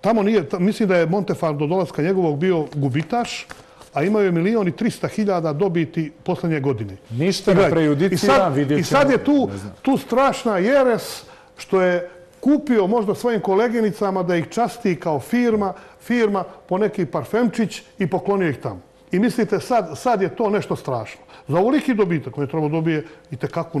Tamo nije, mislim da je Montefar do dolaska njegovog bio gubitaš, a imaju je milijon i trista hiljada dobiti poslednje godine. Ništa ne prejudicira, vidjet I sad je tu, tu strašna jeres što je kupio možda svojim koleginicama da ih časti kao firma, firma, po neki parfemčić i poklonio ih tamo. I mislite, sad, sad je to nešto strašno. Za ovoliki dobitak koji treba dobije i tekakvu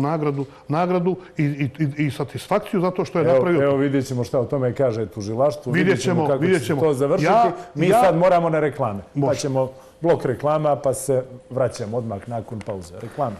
nagradu, nagradu i, i, i, i satisfakciju zato što je evo, napravio... Evo vidjet ćemo šta o tome kaže tužilaštvo. Vidjet ćemo, kako vidjet će to završiti. Ja- Mi ja- sad moramo na reklame. Pa ćemo blok reklama pa se vraćamo odmah nakon pauze. Reklame.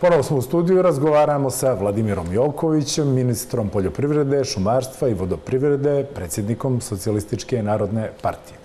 Ponovo smo u studiju i razgovaramo sa Vladimirom Jokovićem, ministrom poljoprivrede, šumarstva i vodoprivrede, predsjednikom Socijalističke narodne partije.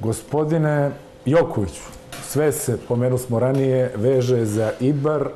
Gospodine Jokoviću, sve se, pomenu smo ranije, veže za IBAR,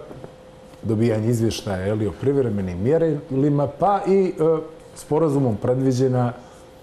dobijanje izvještaja je li, o privremenim mjerilima, pa i e, sporazumom predviđena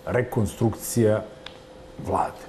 rekonstrukcija vlade.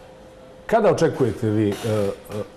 Kada očekujete vi e, e,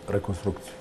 rekonstrukciju?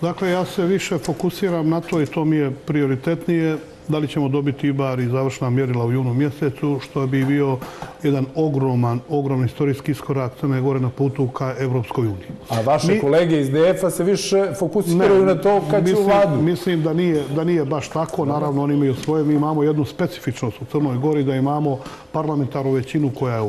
Dakle, ja se više fokusiram na to i to mi je prioritetnije. Da li ćemo dobiti IBAR i završna mjerila u junu mjesecu, što bi bio jedan ogroman, ogroman istorijski iskorak Crne Gore na putu ka Evropskoj uniji. A vaše Mi- kolege iz DF-a se više fokusiraju na to kad će u mislim, vladu. Mislim da nije, da nije baš tako. Naravno, oni imaju svoje. Mi imamo jednu specifičnost u Crnoj Gori da imamo parlamentarnu većinu koja je u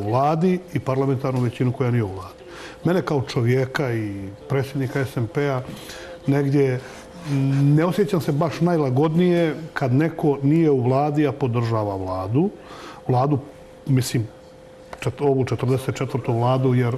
vladi i parlamentarnu većinu koja nije u vladi. Mene kao čovjeka i predsjednika SMP-a negdje ne osjećam se baš najlagodnije kad neko nije u vladi, a podržava vladu. Vladu, mislim, čet- ovu 44. vladu, jer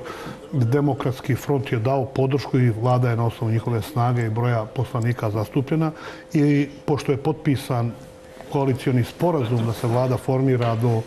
demokratski front je dao podršku i vlada je na osnovu njihove snage i broja poslanika zastupljena. I pošto je potpisan koalicioni sporazum da se vlada formira do,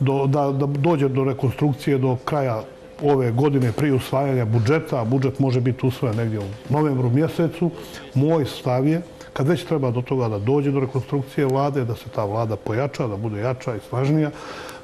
do, da, da dođe do rekonstrukcije do kraja ove godine prije usvajanja budžeta, a budžet može biti usvojen negdje u novembru mjesecu, moj stav je kad već treba do toga da dođe do rekonstrukcije vlade, da se ta vlada pojača, da bude jača i snažnija,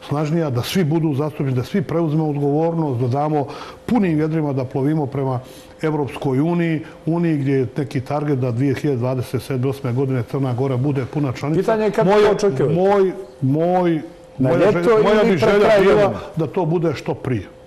snažnija, da svi budu zastupni, da svi preuzmemo odgovornost, da damo punim vjedrima da plovimo prema Evropskoj uniji, uniji gdje je neki target da 2027. godine Crna Gora bude puna članica. Pitanje je kad Moj- to očekujete? Moj, moj, Na moja, želja- bi želja bila da to bude što prije.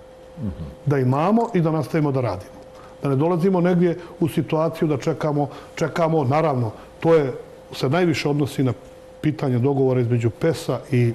Da imamo i da nastavimo da radimo. Da ne dolazimo negdje u situaciju da čekamo, čekamo, naravno, to je, se najviše odnosi na pitanje dogovora između PES-a i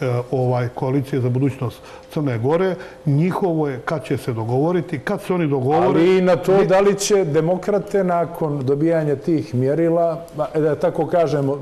e, ovaj koalicije za budućnost Crne Gore. Njihovo je kad će se dogovoriti, kad se oni dogovore... Ali i na to da li će demokrate nakon dobijanja tih mjerila, ba, da tako kažemo,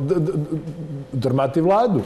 drmati vladu.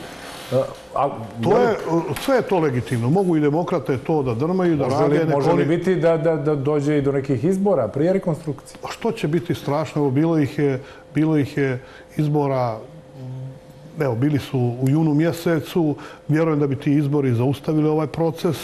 A, To je, sve je to legitimno. Mogu i demokrate to da drmaju, da rade. li, može li biti da, da, da dođe i do nekih izbora prije rekonstrukcije? A što će biti strašno? Evo, bilo ih je, bilo ih je izbora, mm, evo, bili su u junu mjesecu, vjerujem da bi ti izbori zaustavili ovaj proces,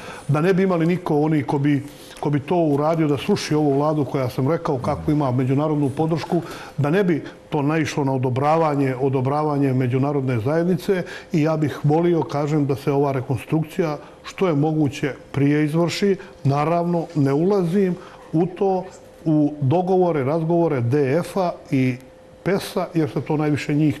da ne bi imali niko oni ko bi, ko bi to uradio da sluši ovu vladu koja sam rekao kako ima međunarodnu podršku, da ne bi to naišlo na odobravanje, odobravanje međunarodne zajednice i ja bih volio, kažem, da se ova rekonstrukcija što je moguće prije izvrši. Naravno, ne ulazim u to u dogovore, razgovore DF-a i PES-a, jer se to najviše njih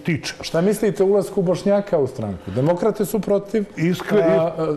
tiče. Šta mislite o ulasku Bošnjaka u stranku? Demokrate su protiv, a,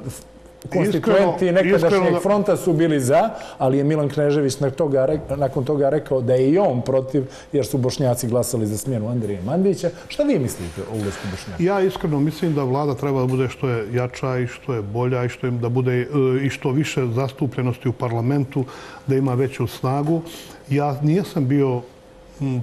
konstituenti nekadašnjeg da- fronta su bili za, ali je Milan Knežević nakon toga, re- nakon toga rekao da je i on protiv, jer su Bošnjaci glasali za smjenu Andrije Mandića. Šta vi mislite o ulasku Bošnjaka? Ja iskreno mislim da vlada treba da bude što je jača i što je bolja i što, im da bude e, i što više zastupljenosti u parlamentu, da ima veću snagu. Ja nijesam bio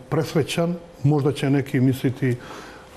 presrećan, možda će neki misliti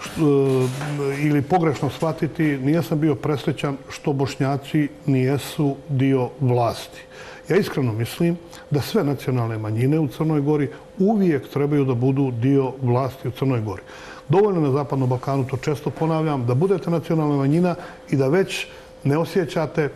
Eh, ili pogrešno shvatiti, nijesam bio presrećan što bošnjaci nijesu dio vlasti. Ja iskreno mislim da sve nacionalne manjine u Crnoj Gori uvijek trebaju da budu dio vlasti u Crnoj Gori. Dovoljno na Zapadnom Balkanu, to često ponavljam, da budete nacionalna manjina i da već ne osjećate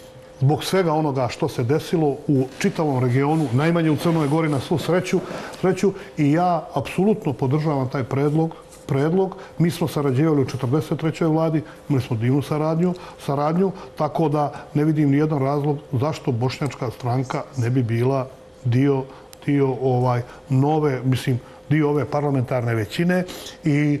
zbog svega onoga što se desilo u čitavom regionu, najmanje u Crnoj Gori na svu sreću, sreću i ja apsolutno podržavam taj predlog predlog. Mi smo sarađivali u 43. vladi, imali smo divnu saradnju, saradnju, tako da ne vidim nijedan razlog zašto bošnjačka stranka ne bi bila dio, dio ovaj nove, mislim, dio ove parlamentarne većine i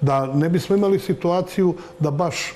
da ne bismo imali situaciju da baš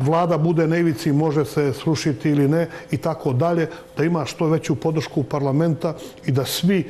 vlada bude na ivici, može se srušiti ili ne i tako dalje, da ima što veću podršku parlamenta i da svi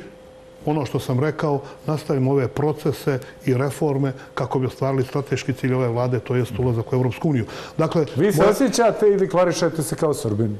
ono što sam rekao, nastavimo ove procese i reforme kako bi ostvarili strateški cilj ove vlade, to je ulazak u Evropsku uniju. Dakle, Vi se osjećate i deklarišete se kao Srbin.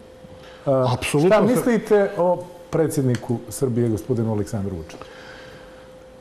Apsolutno. Šta mislite o predsjedniku Srbije, gospodinu Aleksandru Vučiću?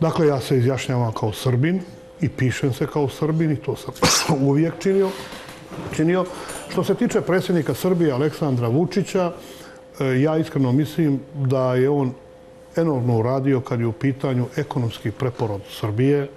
Dakle, ja se izjašnjavam kao Srbin i pišem se kao Srbin i to sam uvijek činio. činio. Što se tiče predsjednika Srbije, Aleksandra Vučića, e, ja iskreno mislim da je on enormno uradio kad je u pitanju ekonomski preporod Srbije,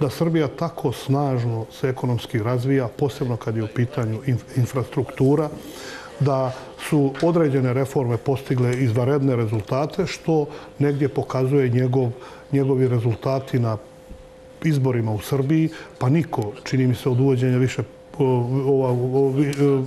da Srbija tako snažno se ekonomski razvija, posebno kad je u pitanju infrastruktura, da su određene reforme postigle izvaredne rezultate, što negdje pokazuje njegov, njegovi rezultati na izborima u Srbiji, pa niko, čini mi se, od uvođenja više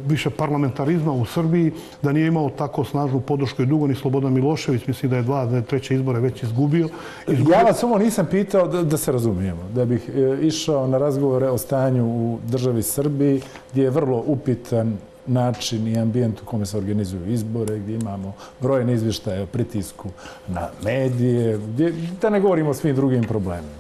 više parlamentarizma u Srbiji, da nije imao tako snažnu podršku i dugo ni Slobodan Milošević, mislim da je dva, da je treće izbore već izgubio. izgubio. Ja vas samo nisam pitao da, da se razumijemo, da bih e, išao na razgovore o stanju u državi Srbiji, gdje je vrlo upitan način i ambijent u kome se organizuju izbore, gdje imamo brojne izvještaje o pritisku na medije, gdje, da ne govorimo o svim drugim problemima.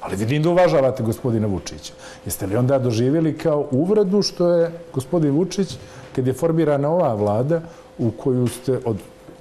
Ali vidim da uvažavate gospodina Vučića. Jeste li onda doživjeli kao uvredu što je gospodin Vučić, kad je formirana ova vlada u koju ste od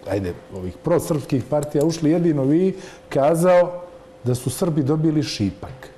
ajde, ovih prosrpskih partija ušli jedino vi, kazao da su Srbi dobili šipak.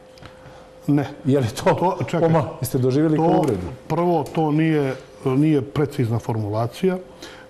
Ne. Je li to, to čekaj, jeste doživjeli to, kao uvredu? Prvo, to nije nije precizna formulacija.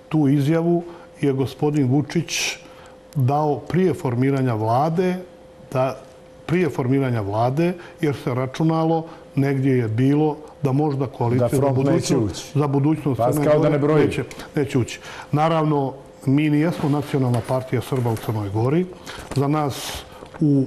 Tu izjavu je gospodin Vučić dao prije formiranja vlade, da prije formiranja vlade, jer se računalo, negdje je bilo da možda koalicija za budućnost, za budućnost Vas kao da ne broji. Neće, neće ući. Naravno, mi nijesmo nacionalna partija Srba u Crnoj Gori. Za nas u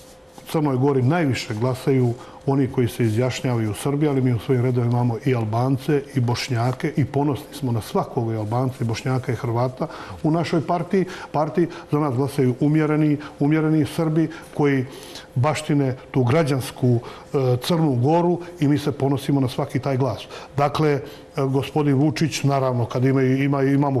Crnoj Gori najviše glasaju oni koji se izjašnjavaju u Srbiji, ali mi u svojim redovima imamo i Albance i Bošnjake i ponosni smo na svakog i Albance i Bošnjaka i Hrvata u našoj partiji. Partiji za nas glasaju umjereni, umjereni Srbi koji baštine tu građansku e, Crnu Goru i mi se ponosimo na svaki taj glas. Dakle, e, gospodin Vučić, naravno, kad ima, ima, imamo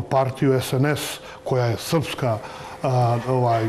partiju SNS koja je srpska, ovaj,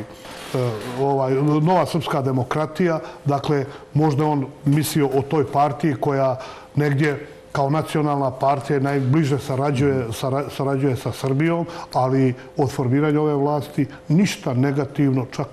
ovaj, nova srpska demokratija. Dakle, možda on mislio o toj partiji koja negdje kao nacionalna partija najbliže sarađuje, sarađuje sa Srbijom, ali od formiranja ove vlasti ništa negativno, čak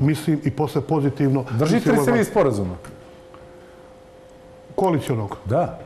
mislim i posle pozitivno. Držite li se vi sporazuma? Koalicionog? Da.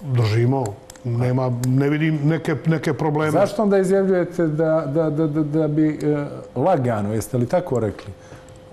Držimo nema, ne vidim neke, neke probleme. Zašto onda izjavljujete da, da, da, da, da bi e, lagano, jeste li tako rekli,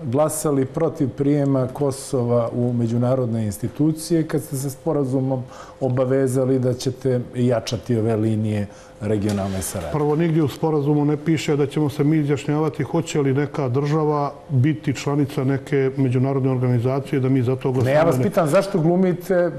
glasali protiv prijema Kosova u međunarodne institucije kad ste se sporazumom obavezali da ćete jačati ove linije regionalne saradnje? Prvo, nigdje u sporazumu ne piše da ćemo se mi izjašnjavati hoće li neka država biti članica neke međunarodne organizacije, da mi za to glasamo. Ne, ja vas pitam zašto glumite...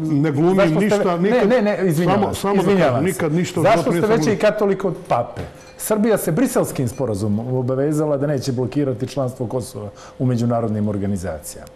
Ne glumim ništa, nikad... Ne, ne, ne, izvinjavam samo, samo izvinjavam nikad ništa... Zašto ste veći katolik od pape? Srbija se briselskim sporazumom obavezala da neće blokirati članstvo Kosova u međunarodnim organizacijama.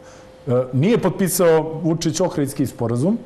E, nije potpisao Vučić Ohridski sporazum,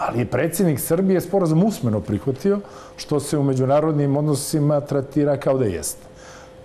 ali je predsjednik Srbije sporazum usmeno prihvatio, što se u međunarodnim odnosima tratira kao da jeste.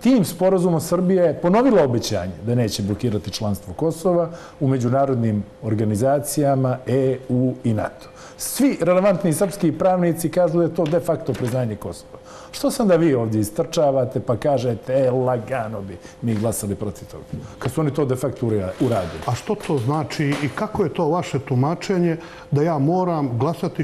Tim sporazumom Srbije je ponovila obećanje da neće blokirati članstvo Kosova u međunarodnim organizacijama EU i NATO. Svi relevantni srpski pravnici kažu da je to de facto priznanje Kosova. Što sam da vi ovdje istrčavate pa kažete, e, lagano bi mi glasali protiv toga, kad su oni to de facto uradili? A što to znači i kako je to vaše tumačenje da ja moram glasati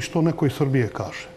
što neko iz Srbije kaže?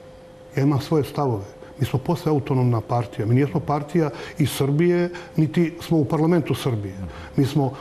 Ja imam svoje stavove. Mi smo posle autonomna partija. Mi nismo partija iz Srbije, niti smo u parlamentu Srbije. Mi smo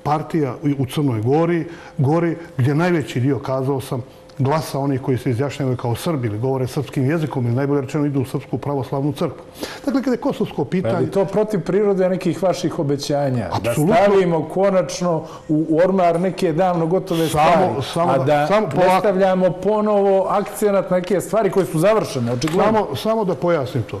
partija u Crnoj Gori, Gori gdje najveći dio, kazao sam, glasa onih koji se izjašnjavaju kao Srbi ili govore srpskim jezikom ili najbolje rečeno idu u Srpsku pravoslavnu crkvu. Dakle, kada je kosovsko pitanje... Ali to protiv prirode nekih vaših obećanja? Absolutno. Da stavimo konačno u ormar neke davno gotove stvari, samo, a da samo, predstavljamo ponovo akcenat na neke stvari koje su završene, očigledno. Samo, samo da pojasnim to.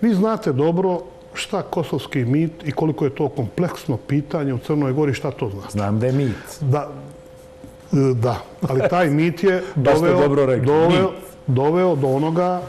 Vi znate dobro šta kosovski mit i koliko je to kompleksno pitanje u Crnoj Gori, šta to znači? Znam da je mit. Da, da, ali taj mit je doveo, doveo, doveo do onoga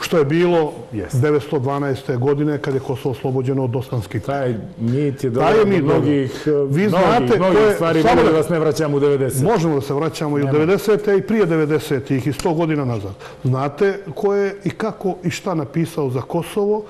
što je bilo Jeste. 912. godine kad je Kosovo oslobođeno od osmanskih Taj mit je dobro mit mnogih. Vi znate stvari, samo bolje da- vas ne vraćam u 90. Možemo da se vraćamo i u 90. i prije 90. i 100 godina nazad. Znate ko je i kako i šta napisao za Kosovo,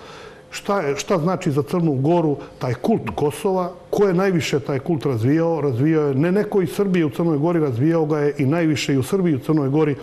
šta, je, šta znači za Crnu Goru taj kult Kosova, ko je najviše taj kult razvijao, razvijao je ne neko iz Srbije u Crnoj Gori, razvijao ga je i najviše i u Srbiji i u Crnoj Gori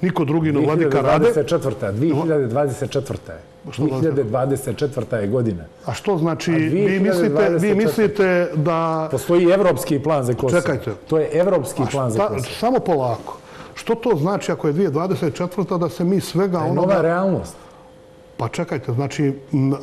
niko drugi no Vladika Rade. 2024. 2024. Što 2024. je godina. A što znači, A vi mislite, vi 2024. mislite da... Postoji evropski plan za Kosovo. Čekajte. To je evropski plan za Kosovo. samo polako. Što to znači ako je 2024. da se mi svega To je nova realnost. Pa čekajte, znači,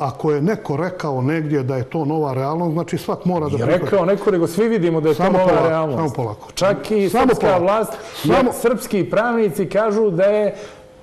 ako je neko rekao negdje da je to nova realnost, znači svak mora da Je prihvati. rekao neko, nego svi vidimo da je Samo to nova polako, realnost. samo polako. Čak i Samo srpska polako. vlast, Samo- srpski pravnici kažu da je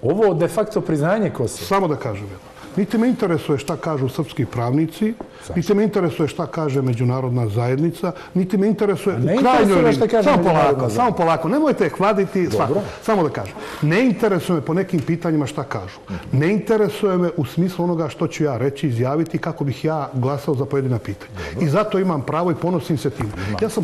ovo de facto priznanje Kosova. Samo da kažem jedno. Niti me interesuje šta kažu srpski pravnici, niti me interesuje šta kaže međunarodna zajednica, niti me interesuje ne u krajnjoj interesuje liniji. Samo polako, samo polako. Nemojte kvaditi sva. Dobro. Samo da kažem. Ne interesuje me po nekim pitanjima šta kažu. Ne interesuje me u smislu onoga što ću ja reći, izjaviti kako bih ja glasao za pojedina pitanja. I zato imam pravo i ponosim se tim. Ja sam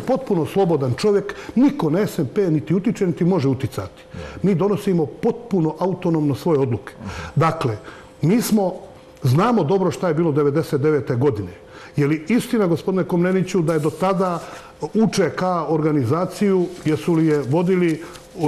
potpuno slobodan čovjek, niko na SMP niti utiče, niti može uticati. Mi donosimo potpuno autonomno svoje odluke. Dakle, mi smo, znamo dobro šta je bilo 99. godine. Je li istina, gospodine Komneniću, da je do tada UČK organizaciju, jesu li je vodili,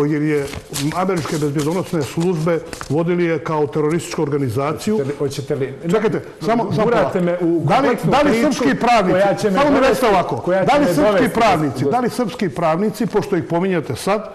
jer je američke bezbjedonosne službe vodili je kao terorističku organizaciju? Hoćete li- Hoćete li... Čekajte, samo, Gurate me u da li, da li srpski pravnici, samo mi recite ovako, da li srpski pravnici, da li srpski pravnici, pošto ih pominjate sad,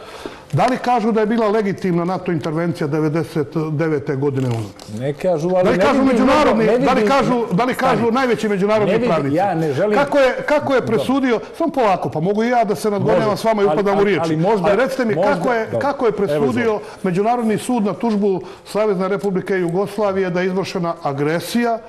da li kažu da je bila legitimna NATO intervencija 99. godine? Ne kažu, ali Da li ne kažu međunarodni, da li kažu, da li kažu Stani. najveći međunarodni vidim, pravnici? ja ne želim- Kako je, kako je presudio, samo polako, pa mogu i ja da se nadgonjavam s vama i ali- upadam u riječ. ali možda- ali recite mi, možda- kako je, dobro. kako je presudio. Međunarodni sud na tužbu Savezne Republike Jugoslavije da je izvršena agresija,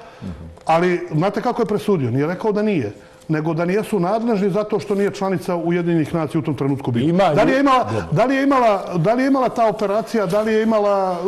ali znate kako je presudio? Nije rekao da nije nego da nijesu nadležni zato što nije članica Ujedinjenih nacija u tom trenutku bila. Ima- da, li je imala, da, li je imala, da li je imala ta operacija, da li je imala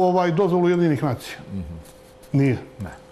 ovaj dozvolu Ujedinjenih nacija? Nije.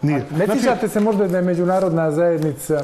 Nije. Ne sjećate se možda da je međunarodna zajednica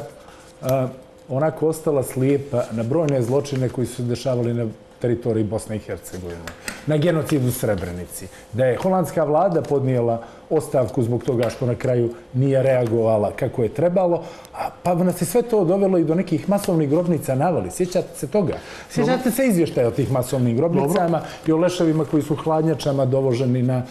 a, onako ostala slijepa na brojne zločine koji su se dešavali na teritoriji Bosne i Hercegovine, na genocidu u Srebrenici, da je holandska vlada podnijela ostavku zbog toga što na kraju nije reagovala kako je trebalo, a pa nas je sve to dovelo i do nekih masovnih grobnica navali. Sjećate se toga? Sjećate se izvještaja o tih masovnim grobnicama i o leševima koji su hladnjačama dovoženi na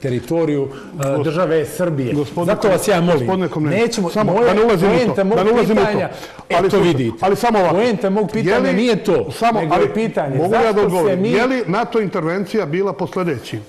teritoriju a, države Srbije. Gospodine- Zato vas ja molim, nećemo, samo moje, da ne ulazimo u to, mog da ne ulazimo u to. pitanja, Ali slušaj, vidite, ali samo ovako. poenta mog pitanja li- nije to, samo, nego ali je pitanje, mogu ja da odgovorim, mi... je li NATO intervencija bila po sljedećim?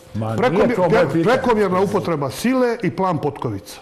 Prekomjerna upotreba sile i plan Potkovica.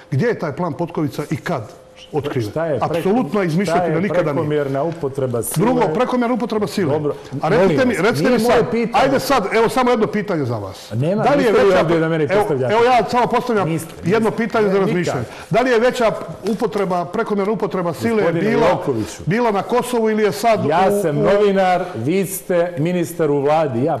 Gdje je taj plan Potkovica i kad otkriven? Šta je, preko- Apsolutno izmišljotina šta je nikada nije. prekomjerna upotreba sile? Drugo, prekomjerna upotreba sile. Dobro. A recite mi, recite mi sad, ajde sad, evo samo jedno pitanje za vas. nema, da li je veća, ovdje da meni evo, postavljate. evo ja samo postavljam Niste, niste. jedno pitanje za Ne, razmišljanje. nikad. Da li je veća upotreba, prekomjerna upotreba sile Gospodine bila, Jokoviću. bila na Kosovu ili je sad Ja u, sam u- novinar, vi ste ministar u vladi, ja Ali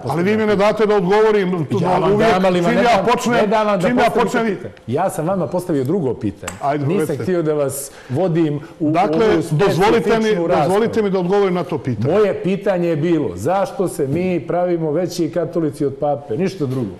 postavljam vi mi ne date da odgovorim. Ja vam uvijek, dam, ali vam čim ne ja dam, počnem, ne dam vam da čim ja postavite. Ja sam vama postavio drugo pitanje. Nisam htio da vas vodim u Dakle, ovu dozvolite mi, raspravu. dozvolite mi da odgovorim na to pitanje. Moje pitanje je bilo, zašto se mi pravimo veći katolici od pape? Ništa drugo.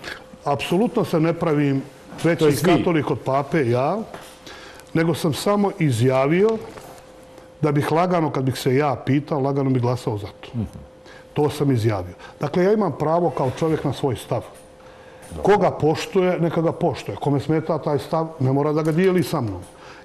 Apsolutno se ne pravim veći katolik od pape, ja, nego sam samo izjavio da bih lagano, kad bih se ja pitao, lagano bi glasao za to. To sam izjavio. Dakle, ja imam pravo kao čovjek na svoj stav. Koga poštuje, neka ga poštuje. Kome smeta taj stav, ne mora da ga dijeli sa mnom.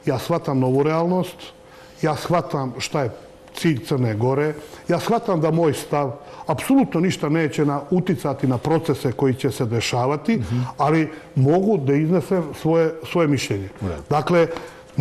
Ja shvatam novu realnost, ja shvatam šta je cilj Crne Gore, ja shvatam da moj stav apsolutno ništa neće na, uticati na procese koji će se dešavati, ali mogu da iznesem svoje, svoje mišljenje. Dakle,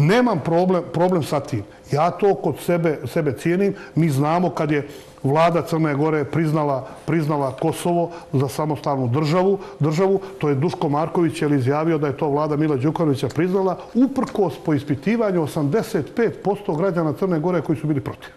nemam problem, problem sa tim. Ja to kod sebe, sebe cijenim. Mi znamo kad je vlada Crne Gore priznala, priznala Kosovo za samostalnu državu, državu, to je Duško Marković je izjavio da je to vlada Mila Đukanovića priznala, uprkos po ispitivanju 85% građana Crne Gore koji su bili protiv.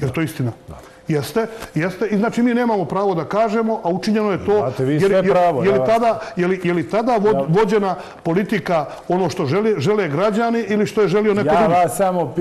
Je to istina? Da. Jeste, jeste. I znači mi nemamo pravo da kažemo, a učinjeno je to... Imate vi sve pravo. Je, li tada, je, li, je li tada vođena politika ono što žele, žele građani ili što je želio neko ja drugi? Ja vas samo...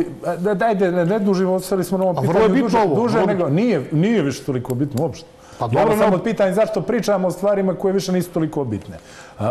Dajte, ne, ne dužimo, ostali smo na ovom pitanju. A vrlo je bitno ovo. Duže nego... Nije, nije više toliko bitno uopšte. Pa dobro, ja samo pitanje zašto pričamo o stvarima koje više nisu toliko bitne.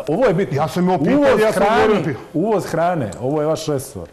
ovo je bitno. Ja sam imao pitanje, ja sam hrani, Uvoz hrane, ovo je vaš resor.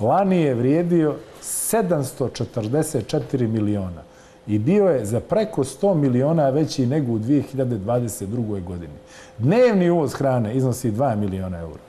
Lani je vrijedio 744 miliona i bio je za preko 100 miliona veći nego u 2022. godini. Dnevni uvoz hrane iznosi 2 miliona eura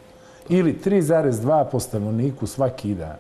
ili 3,2 po stanovniku svaki dan.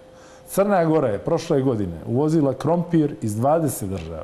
Crna Gora je prošle godine uvozila krompir iz 20 država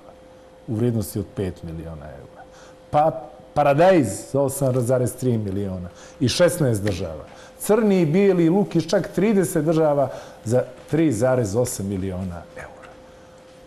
u vrijednosti od 5 miliona eura. Pa Paradajz za 8,3 miliona i 16 država. Crni i bijeli luk iz čak 30 država za 3,8 miliona eura.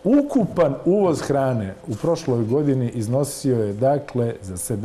Ukupan uvoz hrane u prošloj godini iznosio je, dakle, za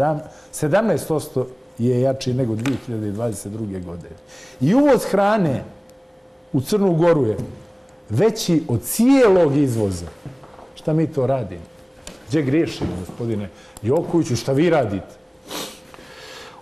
17% je jači nego 2022. godine. I uvoz hrane u Crnu Goru je veći od cijelog izvoza. Šta mi to radimo? Gdje griješimo, gospodine Jokoviću? Šta vi radite?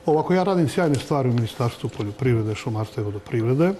Ovako, ja radim sjajne stvari u Ministarstvu poljoprivrede, šumarstva i vodoprivrede.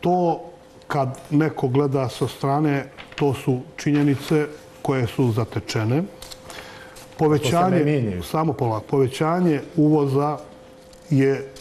To kad neko gleda sa strane, to su činjenice koje su zatečene. Povećanje, samo polak, povećanje uvoza je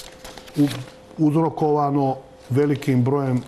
uzrokovano velikim brojem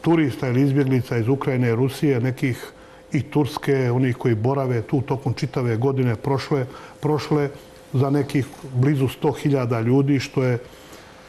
turista ili izbjeglica iz Ukrajine Rusije, nekih i Turske, onih koji borave tu tokom čitave godine prošle, prošle za nekih blizu 100.000 ljudi, što je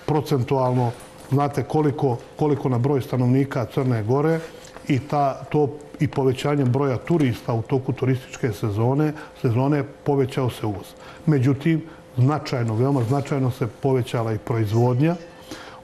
procentualno znate koliko, koliko na broj stanovnika Crne Gore i ta, to i povećanjem broja turista u toku turističke sezone, sezone povećao se uvoz. Međutim, značajno, veoma značajno se povećala i proizvodnja.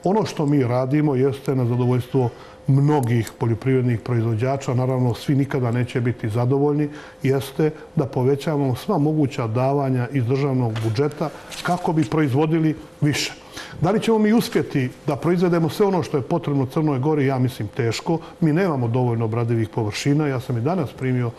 Ono što mi radimo jeste na zadovoljstvo mnogih poljoprivrednih proizvođača, naravno svi nikada neće biti zadovoljni, jeste da povećavamo sva moguća davanja iz državnog budžeta kako bi proizvodili više. Da li ćemo mi uspjeti da proizvedemo sve ono što je potrebno Crnoj Gori? Ja mislim teško. Mi nemamo dovoljno obradivih površina. Ja sam i danas primio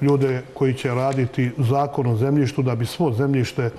ljude koji će raditi zakon o zemljištu da bi svo zemljište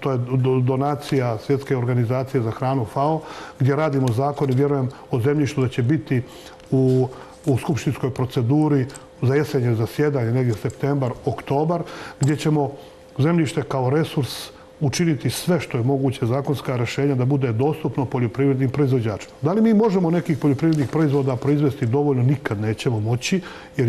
to je donacija Svjetske organizacije za hranu FAO, gdje radimo zakon i vjerujem o zemljištu da će biti u, u skupštinskoj proceduri za jesenje zasjedanje, negdje septembar, oktobar, gdje ćemo zemljište kao resurs učiniti sve što je moguće zakonska rešenja da bude dostupno poljoprivrednim proizvođačima. Da li mi možemo nekih poljoprivrednih proizvoda proizvesti dovoljno? Nikad nećemo moći, jer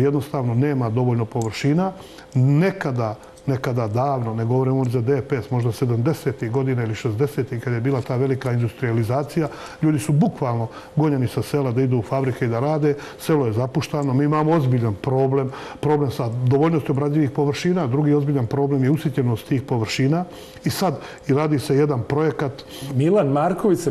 jednostavno nema dovoljno površina. Nekada nekada davno, ne govorimo za DPS, možda 70. godine ili 60. kada je bila ta velika industrializacija, ljudi su bukvalno gonjeni sa sela da idu u fabrike i da rade, selo je zapuštano, mi imamo ozbiljan problem, problem sa dovoljnosti obradivih površina, drugi ozbiljan problem je usitjenost tih površina i sad i radi se jedan projekat. Milan Marković sa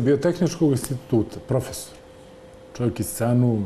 Biotehničkog instituta, profesor, čovjek iz Canu,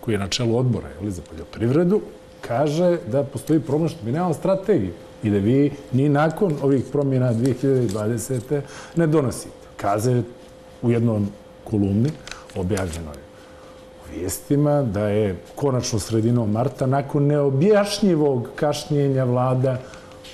koji je na čelu odbora za poljoprivredu, kaže da postoji problem što mi nemamo strategiju i da vi ni nakon ovih promjena 2020. ne donosite. Kaze u jednom kolumni objavljeno je u vijestima da je konačno sredinom marta nakon neobjašnjivog kašnjenja vlada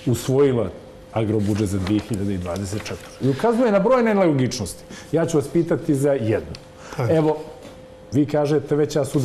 usvojila agrobudžet za 2024. I ukazuje na brojne nelogičnosti. Ja ću vas pitati za jednu. Evo, vi kažete veća su.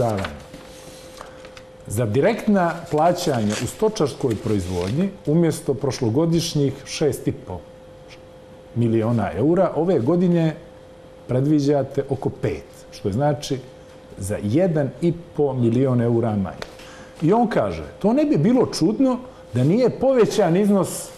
Za direktna plaćanja u stočarskoj proizvodnji, umjesto prošlogodišnjih 6,5 miliona eura, ove godine predviđate oko 5, što je znači za 1,5 milion eura manje. I on kaže, to ne bi bilo čudno da nije povećan iznos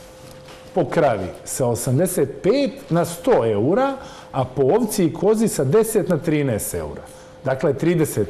po kravi sa 85 na 100 eura, a po ovci i kozi sa 10 na 13 eura. Dakle, 30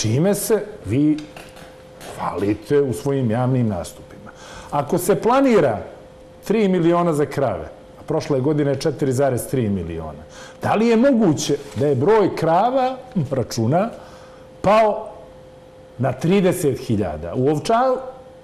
čime se vi hvalite u svojim javnim nastupima. Ako se planira 3 miliona za krave, a prošle godine 4,3 miliona, da li je moguće da je broj krava, računa, pao na 30.000? U, ovčar,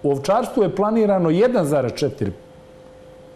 u ovčarstvu je planirano 1,4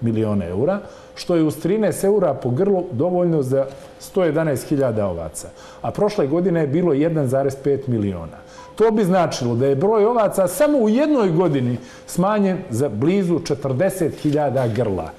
miliona eura, što je uz 13 eura po grlu dovoljno za 111.000 ovaca. A prošle godine je bilo 1,5 miliona. To bi značilo da je broj ovaca samo u jednoj godini smanjen za blizu 40.000 grla.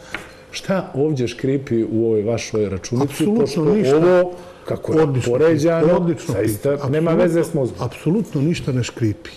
Šta ovdje škripi u ovoj vašoj računici? Apsolutno ništa. Ovo, kako je Odlično, poređano, odlično. zaista Apsolutno- nema veze s mozgom. Apsolutno ništa ne škripi.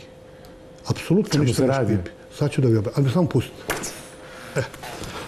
Apsolutno ništa ne škripi. Sad ću da objavim. Ali samo pustite. E.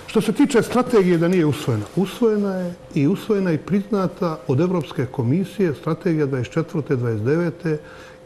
Što se tiče strategije da nije usvojena, usvojena je i usvojena i priznata od Evropske komisije strategija 24. 29.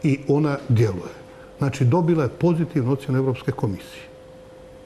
i ona djeluje. Znači, dobila je pozitivnu ocjenu Evropske komisije.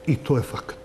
I to je fakat.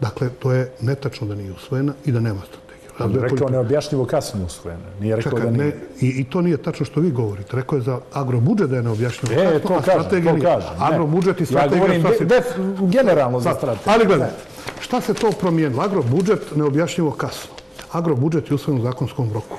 Dakle, to je netačno da nije usvojena i da nema strategije. Rekao neobjašnjivo kasno usvojeno. Nije rekao Čekaj, da nije. ne, i, i to nije tačno što vi govorite. Rekao je za agrobudžet da je neobjašnjivo. E, kasno, to a kažem, strategija to nije. kažem. Agrobudžet i Ja strategija... govorim sasvim- de- def- generalno za strategiju. Ali gledajte, šta se to promijenilo? Agrobudžet neobjašnjivo kasno. Agrobudžet je usvojen u zakonskom roku.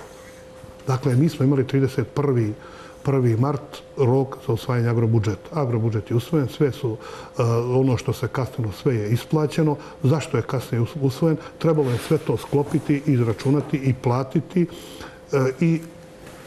Dakle, mi smo imali 31. 1. mart rok za usvajanje agrobudžeta. Agrobudžet je usvojen, sve su uh, ono što se kasnilo, sve je isplaćeno. Zašto je kasnije usvojen? Trebalo je sve to sklopiti, izračunati i platiti uh, i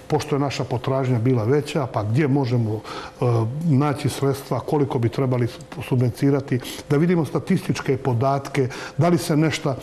pošto je naša potražnja bila veća, pa gdje možemo e, naći sredstva, koliko bi trebali subvencirati, da vidimo statističke podatke, da li se nešto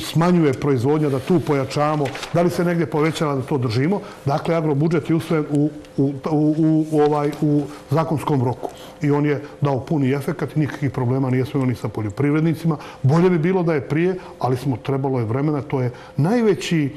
smanjuje proizvodnja, da tu pojačamo, da li se negdje povećava da to držimo. Dakle, agrobudžet je usvojen u, u, u, ovaj, u zakonskom roku. I on je dao puni efekat, nikakvih problema nije smo imali sa poljoprivrednicima. Bolje bi bilo da je prije, ali smo trebalo je vremena. To je najveći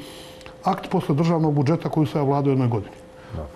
akt posle državnog budžeta koji se vlada u jednoj godini.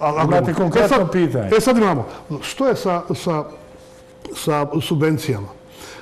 Imate agrobudžet. konkretno E sad- pitanje. E sad imamo, što je sa, sa, sa subvencijama?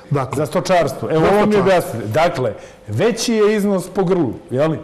Dakle, Za stočarstvo. Evo, ovo mi objasnite. Dakle, veći je iznos po grlu, je li?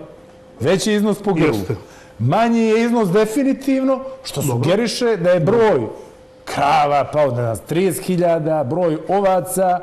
Veći je iznos po grlu. Jeste. Manji je iznos definitivno, što sugeriše da je broj krava pao na 30.000, broj ovaca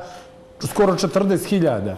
skoro 40.000.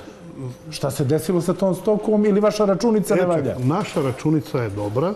Šta se desilo sa tom stokom ili vaša računica ne valja? naša računica je dobra.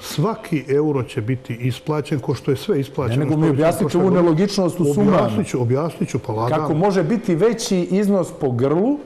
Svaki euro će biti isplaćen, ko što je sve isplaćeno. Ne, nego mi prošle ovu nelogičnost u sumama. Objasnit ću, objasnit ću, pa lagano. Kako može biti veći iznos po grlu,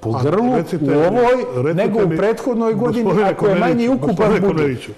po grlu recite u ovoj, nego u mi, prethodnoj godini, ako je manji ukupan budžet.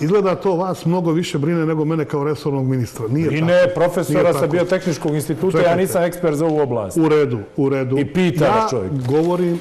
Izgleda to vas mnogo više brine nego mene kao resornog ministra. Nije I tako. ne, Nije profesora sa tako. biotehničkog instituta, ja nisam ekspert za ovu oblast. U redu, u redu. I pita ja vas čovjek. govorim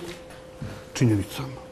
činjenicama.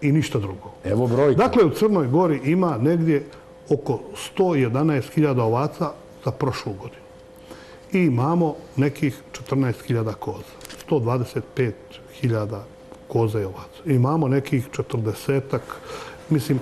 I ništa drugo. Evo brojka. Dakle, u Crnoj Gori ima negdje oko 111.000 ovaca za prošlu godinu. I imamo nekih 14.000 koza. 125.000 koza i ovaca. I imamo nekih 40-ak, mislim,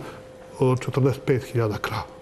45.000 krava.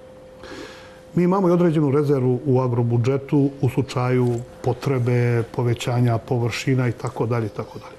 Mi imamo i određenu rezervu u agrobudžetu u slučaju potrebe, povećanja površina i tako dalje i tako dalje.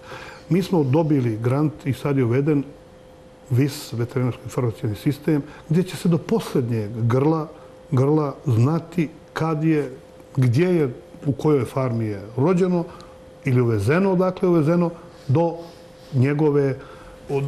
Mi smo dobili grant i sad je uveden VIS, veterinarski informacijani sistem, gdje će se do posljednjeg grla, grla znati kad je, gdje je, u kojoj farmi je rođeno ili uvezeno, dakle uvezeno, do njegove,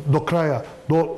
do kraja, do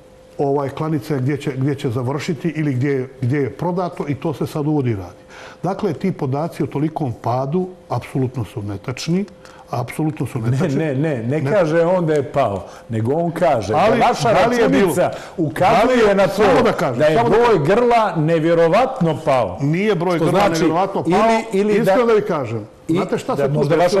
ovaj klanice gdje će, gdje će završiti ili gdje, je- gdje je prodato i to se sad uvodi radi. Dakle, ti podaci o tolikom padu apsolutno su netačni, apsolutno su Ne, netačni. ne, ne, ne kaže on da je pao, nego on kaže Ali, da vaša da računica da ukazuje je- na to da kažem, da je samo da broj grla nevjerovatno pao. Nije broj Što grla znači, nevjerovatno pao. ili- ili da- Iskreno da vi kažem. I Znate šta da se tu možda vaša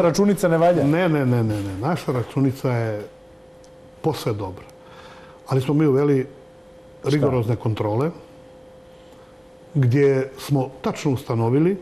računica ne valja. Ne, ne, ne, ne, ne. Naša računica je posve dobra. Ali smo mi uveli rigorozne kontrole gdje smo tačno ustanovili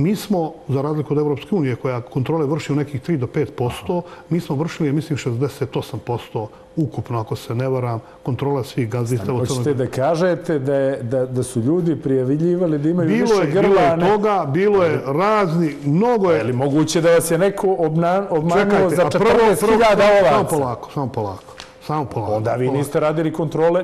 Mi smo, za razliku od Evropske unije, koja kontrole vrši u nekih 3 do 5%, mi smo vršili, mislim, 68% ukupno, ako se ne varam, kontrola svih gazdista. Hoćete da kažete da, je, da, da su ljudi prijavljivali da imaju Bilo više je, grla, bilo je ne... toga, bilo je razni, mnogo Je je... li moguće da vas je neko obna, obmanuo za a 40.000 Samo ovaca? polako, samo polako. Samo polako. Onda vi polako. niste radili kontrole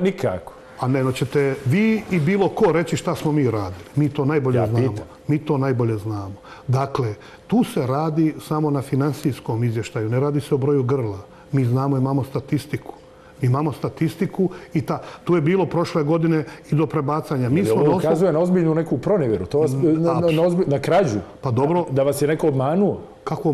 nikako. A ne, no ćete vi i bilo ko reći šta smo mi radili. Mi to najbolje Ja znamo. Mi to najbolje znamo. Dakle, tu se radi samo na finansijskom izvještaju. Ne radi se o broju grla. Mi znamo, imamo statistiku. Imamo statistiku i ta, tu je bilo prošle godine i do prebacanja. Mi smo ovo ukazuje na ozbiljnu neku pronevjeru, to vas, na, na, na, ozbilj, na krađu. Pa dobro. Da vas je neko obmanuo. Kako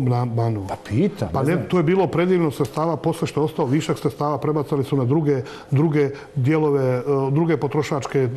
manu? Pa pitam. Pa ne, to je bilo predivno sredstava, posle što je ostao višak sredstava, prebacali su na druge, druge dijelove, e, druge potrošačke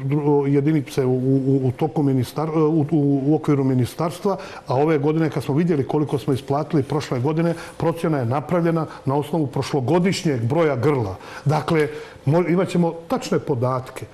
jedinice u, u, u, toku ministar, e, u, u, okviru ministarstva, a ove godine kad smo vidjeli koliko smo isplatili prošle godine, procjena je napravljena na osnovu prošlogodišnjeg broja grla. Dakle, imat ćemo tačne podatke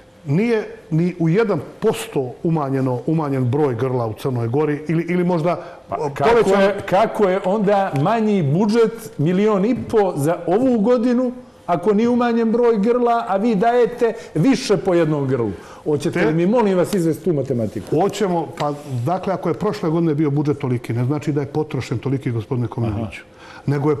nije ni u jedan posto umanjeno, umanjen broj grla u Crnoj Gori ili, ili možda pa, kako, je, kako je onda manji budžet milion i po za ovu godinu ako nije umanjen broj grla, a vi dajete više po jednom grlu? Hoćete li mi, molim vas, izvesti tu matematiku? Hoćemo, pa dakle, ako je prošle godine bio budžet toliki, ne znači da je potrošen toliki, gospodine Kominoviću nego je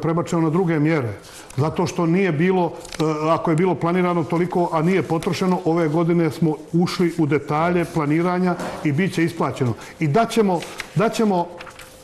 prebačeno na druge mjere. Zato što nije bilo, e, ako je bilo planirano toliko, a nije potrošeno, ove godine smo ušli u detalje planiranja i bit će isplaćeno. I daćemo, daćemo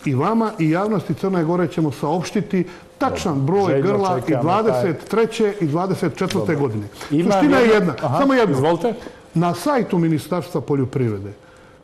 i vama i javnosti Crne Gore ćemo saopštiti tačan broj grla i 23. i 24. godine. Suština je jedna. Samo jedna. Izvolite. Na sajtu Ministarstva poljoprivrede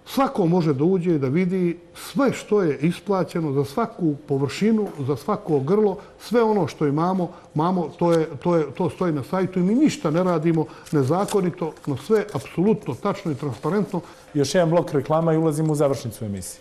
svako može da uđe i da vidi sve što je isplaćeno za svaku površinu, za svako grlo, sve ono što imamo, mamo, to, je, to, je, to stoji na sajtu i mi ništa ne radimo nezakonito, no sve apsolutno tačno i transparentno. Još jedan blok reklama i ulazimo u završnicu emisije.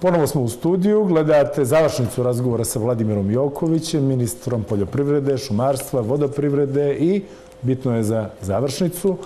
Ponovo smo u studiju, gledate završnicu razgovora sa Vladimirom Jokovićem, ministrom poljoprivrede, šumarstva, vodoprivrede i bitno je za završnicu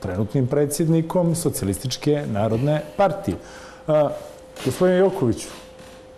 trenutnim predsjednikom Socialističke narodne partije. Gospodin Jokoviću,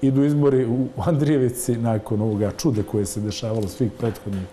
idu izbori u Andrijevici nakon ovoga čude koje se dešavalo svih prethodnih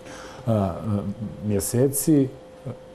mjeseci.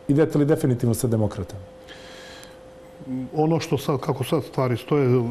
Idete li definitivno sa demokratama? Ono što sad, kako sad stvari stoje,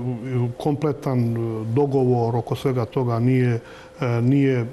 kompletan dogovor oko svega toga nije, e, nije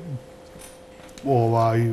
ovaj,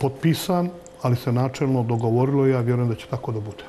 potpisan, ali se načelno dogovorilo i ja vjerujem da će tako da bude.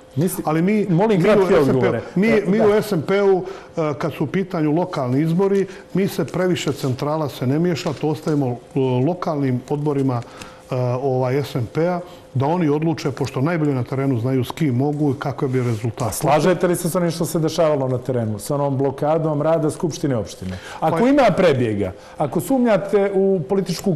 Ali mi, molim kratke odgovore. Mi, mi u SMP-u, e, kad su u pitanju lokalni izbori, mi se previše centrala se ne miješa, to ostavimo e, lokalnim odborima e, ovaj SMP-a, da oni odluče, pošto najbolje na terenu znaju s kim mogu i kakve bi rezultat. Slažete li se s onim što se dešavalo na terenu, s onom blokadom rada Skupštine opštine? Ako pa ima prebjega, ako sumnjate u političku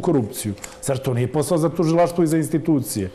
korupciju, zar to nije posao za tužilaštvo i za institucije?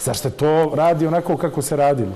Zašto to radi onako kako se radilo?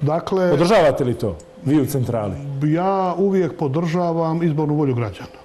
Dakle... Podržavate li to, vi u centrali? Ja uvijek podržavam izbornu volju građana.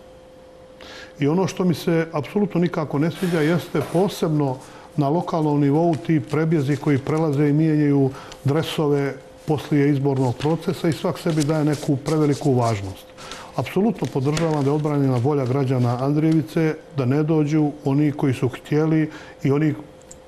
I ono što mi se apsolutno nikako ne sviđa jeste posebno na lokalnom nivou ti prebjezi koji prelaze i mijenjaju dresove poslije izbornog procesa i svak sebi daje neku preveliku važnost. Apsolutno podržavam da je odbranjena volja građana Andrijevice da ne dođu oni koji su htjeli i oni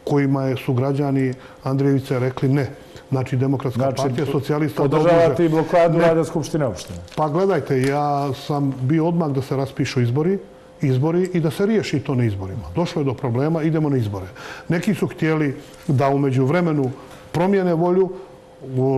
kojima su građani Andrijevice rekli ne. Znači, Demokratska znači, partija socijalista... Podržavate i blokadu Rada Skupštine opštine? Pa gledajte, ja sam bio odmah da se raspišu izbori, izbori i da se riješi to na izborima. Došlo je do problema, idemo na izbore. Neki su htjeli da umeđu vremenu promijene volju,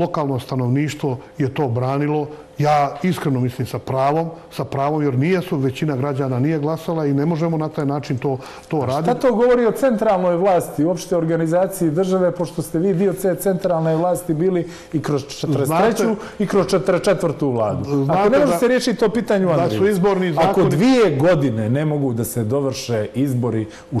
lokalno stanovništvo je to branilo. Ja iskreno mislim sa pravom, sa pravom jer nije su većina građana nije glasala i ne možemo na taj način to, to raditi. Šta to govori o centralnoj vlasti, uopšte organizaciji države, pošto ste vi dio centralne vlasti bili i kroz 43. i kroz 44. vladu? Znate Ako ne može se riješiti to pitanje u Da su izborni zakoni... Ako dvije godine ne mogu da se dovrše izbori u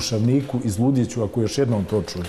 Šavniku i Zludjeću, ako još jednom to čujem.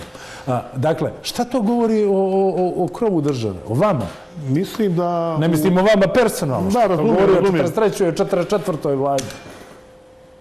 Dakle, šta to govori o, o, o krovu države, o vama? Mislim da... Ne mislim o vama personalno. Da, razumijem, razumijem. 43. i 44. vladi.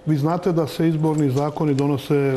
Vi znate da se izborni zakoni donose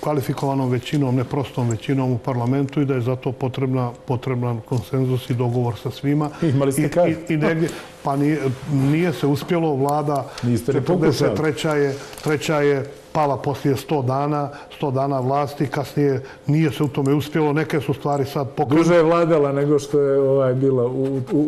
kvalifikovanom većinom, ne prostom većinom u parlamentu i da je zato potrebna, potreban konsenzus i dogovor sa svima. Imali ste kaj? I, i negdje, pa nije, nije se uspjelo, vlada... Niste ne pokušali. Treća je, treća je pala poslije 100 dana, 100 dana vlasti, kasnije nije se u tome uspjelo, neke su stvari sad pokrenute. Duže je vladala nego što je ovaj bila u, u,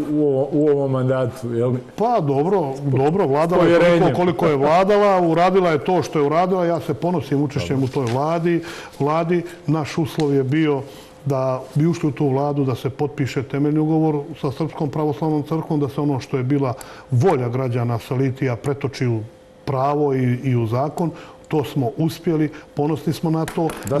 u, u ovom mandatu, je li? Pa dobro, dobro, vladala je koliko, koliko je vladala, uradila je to što je uradila, ja se ponosim učešćem u toj vladi. vladi. Naš uslov je bio da bi ušli u tu vladu, da se potpiše temeljni ugovor sa Srpskom pravoslavnom crkvom, da se ono što je bila volja građana Salitija pretoči u pravo i, i u zakon. To smo uspjeli, ponosni smo na to. Da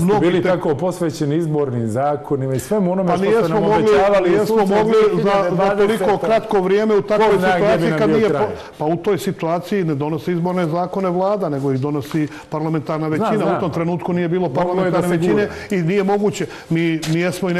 ste bili tako posvećeni izbornim zakonima i svemu onome pa što ste nam obećavali. Pa nijesmo mogli za toliko kratko vrijeme u takvoj situaciji kad nije... Pa u toj situaciji ne donosi izborne zakone vlada, nego ih donosi parlamentarna većina. U tom trenutku nije bilo parlamentarne većine i nije moguće. Mi nijesmo i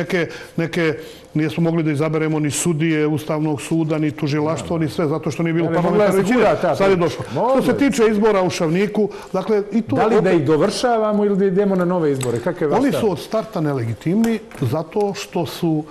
neke nijesmo mogli da izaberemo ni sudije Ustavnog suda, ni tužilaštvo, ni sve, zato što nije bilo parlamentarne većine. Sad je došlo. Što se tiče izbora u Šavniku, dakle... i Da li da ih dovršavamo ili da idemo na nove izbore? Oni su od starta nelegitimni zato što su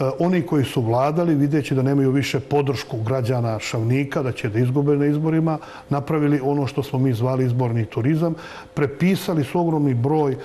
E, oni koji su vladali, videći da nemaju više podršku građana Šavnika, da će da izgube na izborima, napravili ono što smo mi zvali izborni turizam, prepisali su ogromni broj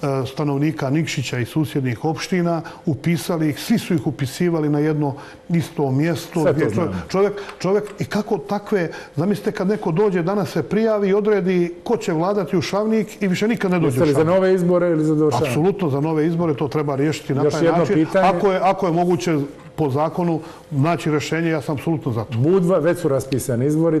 stanovnika Nikšića i susjednih opština, upisali ih, svi su ih upisivali na jedno isto mjesto. Sve to znam. Čovjek, čovjek, i kako takve, zamislite kad neko dođe, danas se prijavi i odredi ko će vladati u Šavnik i više nikad ne dođe u Šavnik. Jeste li za nove izbore ili za došavnik? Apsolutno za nove izbore, to treba riješiti na taj način. Ako je, ako je moguće po zakonu naći rešenje, ja sam apsolutno za to. Budva, već su raspisani izbori,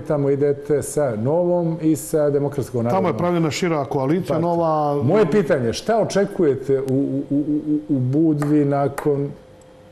tamo idete sa Novom i sa Demokratskom narodom. Tamo je pravljena šira koalicija, Nova... Moje pitanje, šta očekujete u, u, u, u Budvi nakon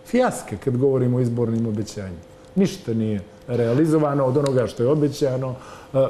fijaske kad govorimo o izbornim obećanjima? Ništa nije realizovano od onoga što je obećano.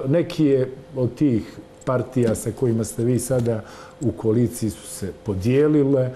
Neki je od tih partija sa kojima ste vi sada u koaliciji su se podijelile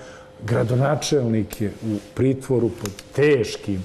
gradonačelnik je u pritvoru pod teškim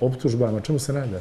optužbama. Čemu se nada?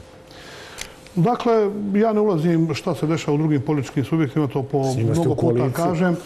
Dakle, ja ne ulazim šta se dešava u drugim političkim subjektima, to po mnogo puta kažem. E,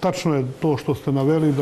tačno je to što ste naveli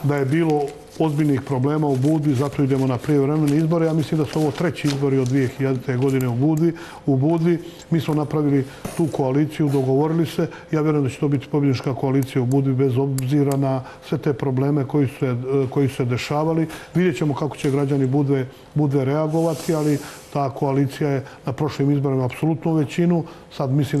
da je bilo ozbiljnih problema u Budvi, zato idemo na prijevremene izbore. Ja mislim da su ovo treći izbori od 2000. godine u Budvi. U Budvi mi smo napravili tu koaliciju, dogovorili se. Ja vjerujem da će to biti pobjednička koalicija u Budvi bez obzira na sve te probleme koji su se, eh, koji su se dešavali. Vidjet ćemo kako će građani Budve, Budve reagovati, ali ta koalicija je na prošlim izborima apsolutnu većinu. Sad mislim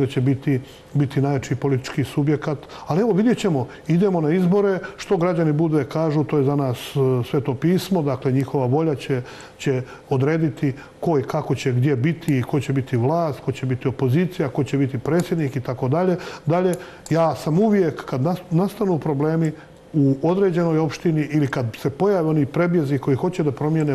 da će biti, biti najjači politički subjekat. Ali evo vidjet ćemo, idemo na izbore. Što građani bude kažu, to je za nas e, sve to pismo. Dakle, njihova volja će, će odrediti ko i kako će gdje biti ko će biti vlast, ko će biti opozicija, ko će biti predsjednik i tako dalje. Dalje, ja sam uvijek, kad nastanu problemi, u određenoj opštini ili kad se pojave oni prebjezi koji hoće da promijene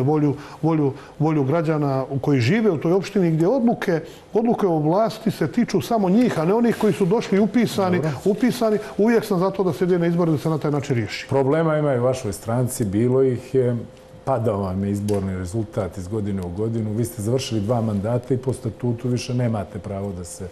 volju, volju, volju građana koji žive u toj opštini gdje odluke, odluke o vlasti se tiču samo njih, a ne onih koji su došli upisani, upisani uvijek sam zato da se ide na izbore da se na taj način riješi. Problema imaju u vašoj stranci, bilo ih je, padao vam je izborni rezultat iz godine u godinu. Vi ste završili dva mandata i po statutu više nemate pravo da se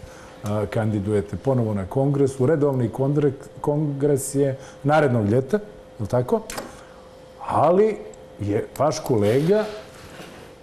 kandidujete ponovo na kongresu. Redovni kongres je narednog ljeta, je li tako? Ali je vaš kolega,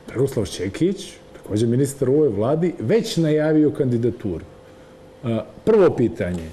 Peruslav Čekić, također ministar u ovoj vladi, već najavio kandidaturu. Prvo pitanje,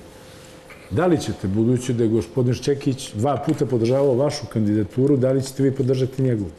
da li ćete, budući da je gospodin Čekić dva puta podržavao vašu kandidaturu, da li ćete vi podržati njegovu?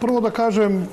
Prvo da kažem, e,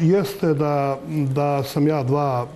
jeste da, da sam ja dva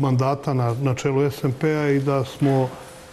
mandata na, na čelu SMP-a i da smo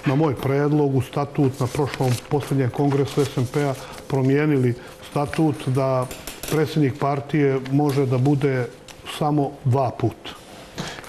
na moj predlog u statut na prošlom posljednjem kongresu SMP-a promijenili statut da predsjednik partije može da bude samo dva put.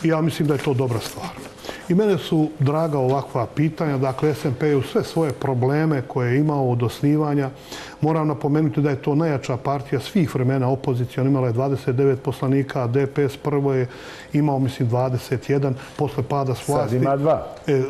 I ja mislim da je to dobra stvar. I mene su draga ovakva pitanja. Dakle, SMP je u sve svoje probleme koje je imao od osnivanja. Moram napomenuti da je to najjača partija svih vremena opozicija. On imala je 29 poslanika, a DPS prvo je imao, mislim, 21 posle pada s vlasti. Sad ima dva. E,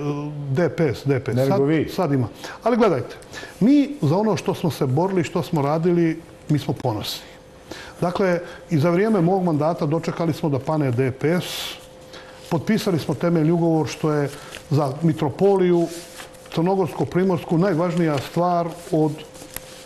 DPS, DPS. Nego vi. Sad ima. Ali gledajte, mi za ono što smo se borili, što smo radili, mi smo ponosni. Dakle, i za vrijeme mog mandata dočekali smo da pane DPS, potpisali smo temeljni ugovor što je za Mitropoliju, Crnogorsko-Primorsku, najvažnija stvar od,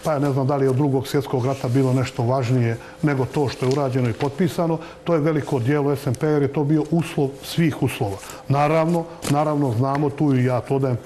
pa ja ne znam da li je od drugog svjetskog rata bilo nešto važnije nego to što je urađeno i potpisano. To je veliko dijelo SMP jer je to bio uslov svih uslova. Naravno, naravno znamo tu i ja to dajem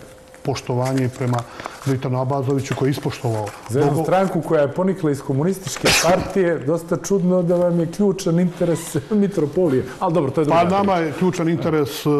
poštovanje prema Dritanu Abazoviću koji je ispoštovao. Za jednu stranku koja je ponikla iz komunističke partije, dosta čudno da vam je ključan interes mitropolije. Ali dobro, to je druga. Pa nama je ključan interes e,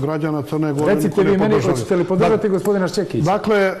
građana Crne Gore. Recite vi meni, hoćete li podržati gospodina Šćekića? Dakle, e,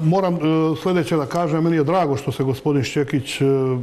moram e, sljedeće da kažem, meni je drago što se gospodin Šćekić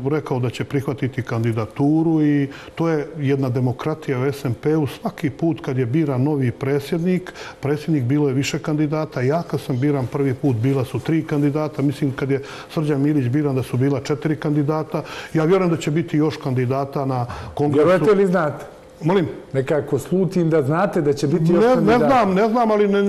rekao da će prihvatiti kandidaturu i to je jedna demokratija u SMP-u. Svaki put kad je biran novi predsjednik, predsjednik bilo je više kandidata. Ja kad sam biran prvi put, bila su tri kandidata. Mislim, kad je Srđan Milić biran da su bila četiri kandidata. Ja vjerujem da će biti još kandidata na kongresu. Vjerujete li znate? Molim? Nekako slutim da znate da će biti još ne, kandidata. Ne znam, ne znam, ali ne,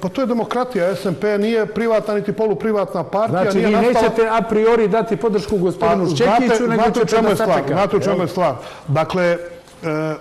pa to je demokratija. SMP nije privatna niti poluprivatna partija. Znači, nije vi nastala... nećete a priori dati podršku gospodinu pa, Šćekiću, nego ćete da sačekate. Znate u čemu je stvar. Dakle, e,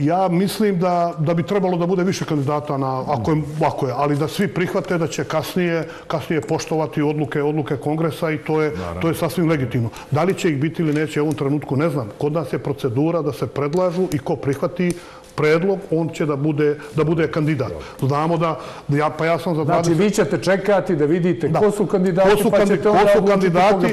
ja mislim da, da bi trebalo da bude više kandidata na, ako je, ako je, ali da svi prihvate da će kasnije, kasnije poštovati odluke, odluke kongresa i to je, to je sasvim legitimno. Da li će ih biti ili neće u ovom trenutku, ne znam. Kod nas je procedura da se predlažu i ko prihvati predlog, on će da bude, da bude kandidat. Znamo da, ja, pa ja sam za 20... Znači, vi ćete čekati da vidite ko su kandidati, ko su pa ćete onda ko su kandidati,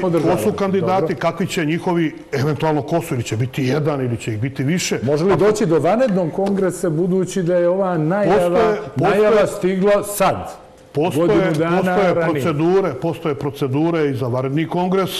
ko su kandidati, kakvi će njihovi, eventualno ko su, ili će biti jedan, ili će ih biti više. Može li doći do vanrednog kongresa, budući da je ova najava, postoje, najava stigla sad? Postoje, postoje procedure, postoje procedure i za vanredni kongres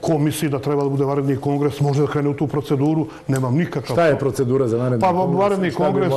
ko misli da treba da bude varedni kongres, može da krene u tu proceduru, nemam nikakav... Šta je procedura za varedni pa, kongres? Pa varedni kongres,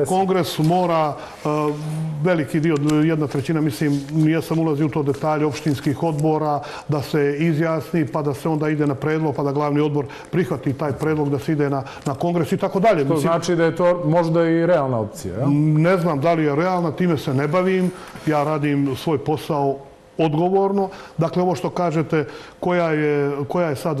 kongres mora uh, veliki dio, jedna trećina, mislim, nije sam ulazio u to detalje opštinskih odbora, da se izjasni, pa da se onda ide na predlog, pa da glavni odbor prihvati taj predlog da se ide na, na kongres i tako dalje. To znači da je to možda i realna opcija, ja? Ne znam da li je realna, time se ne bavim. Ja radim svoj posao odgovorno. Dakle, ovo što kažete, koja je, koja je sad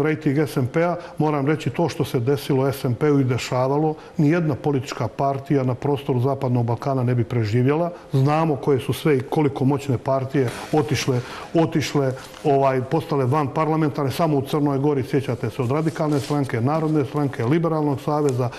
rating SMP-a, moram reći to što se desilo SMP-u i dešavalo, nijedna politička partija na prostoru Zapadnog Balkana ne bi preživjela. Znamo koje su sve i koliko moćne partije otišle, otišle ovaj, postale van parlamentarne, samo u Crnoj Gori, sjećate se od radikalne stranke, Narodne stranke, Liberalnog saveza,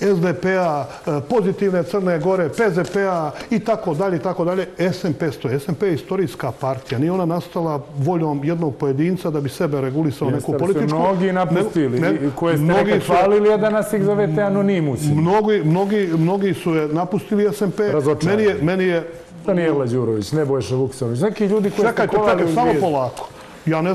SDP-a, e, pozitivne Crne Gore, PZP-a i tako dalje i tako dalje. SMP stoje. SMP je istorijska partija. Nije ona nastala voljom jednog pojedinca da bi sebe regulisao neku političku. Jeste mnogi napustili ne, ne, koje ste nekad hvalili, a da nas ih zovete anonimusi. Mnogi, mnogi, mnogi su je napustili SMP. Razočarani. Meni je, meni je Danijela Đurović, Nebojša Vuksović, neki ljudi koji čekajte, ste kovali čekajte, samo polako. Ja ne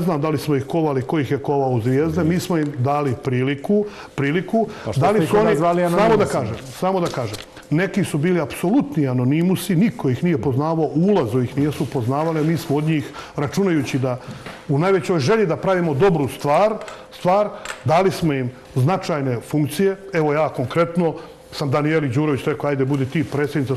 znam da li smo ih kovali, ko ih je kovao u zvijezde. Mi smo im dali priliku. priliku. Pa da li su oni, samo da kažem, samo da kažem. Neki su bili apsolutni anonimusi, niko ih nije poznavao, ulazo ih nije su poznavali, mi smo od njih, računajući da u najvećoj želji da pravimo dobru stvar, stvar, dali smo im značajne funkcije. Evo ja konkretno, sam Danijeli Đurović rekao, ajde, budi ti predsjednica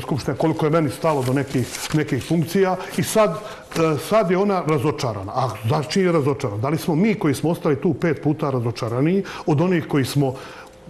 Skupštine, koliko je meni stalo do nekih, nekih funkcija. I sad, e, sad je ona razočarana. A znači je razočarana? Da li smo mi koji smo ostali tu pet puta razočarani od onih koji smo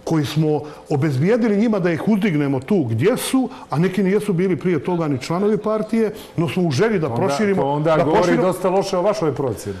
koji smo obezbijedili njima da ih uzdignemo tu gdje su, a neki nijesu bili prije toga ni članovi partije, no smo u želji da proširimo... Onda, onda govori dosta loše o vašoj procjeni.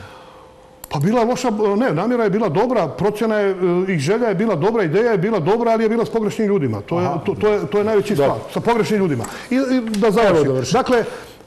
Pa bila loša, ne, namjera je bila dobra, procjena je, e, i želja je bila dobra, ideja je bila dobra, ali je bila s pogrešnim ljudima. To je, to, to je, to je najveći stvar, sa pogrešnim ljudima. I, i da završim. Dakle,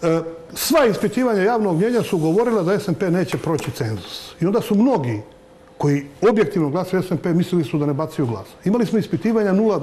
e, sva ispitivanja javnog mnjenja su govorila da SMP neće proći cenzus. I onda su mnogi koji objektivno glasuju SMP mislili su da ne baciju glas. Imali smo ispitivanja 0,8,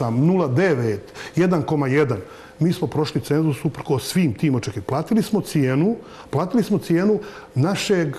0,9, 1,1. Mi smo prošli cenzus uprko svim tim očekivima. Platili smo cijenu, platili smo cijenu našeg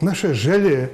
naše želje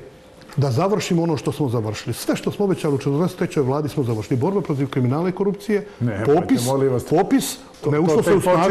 da završimo ono što smo završili. Sve što smo obećali u 43. vladi smo završili. Borba protiv kriminala i korupcije, ne, popis, popis, ne ušlo se u snažu,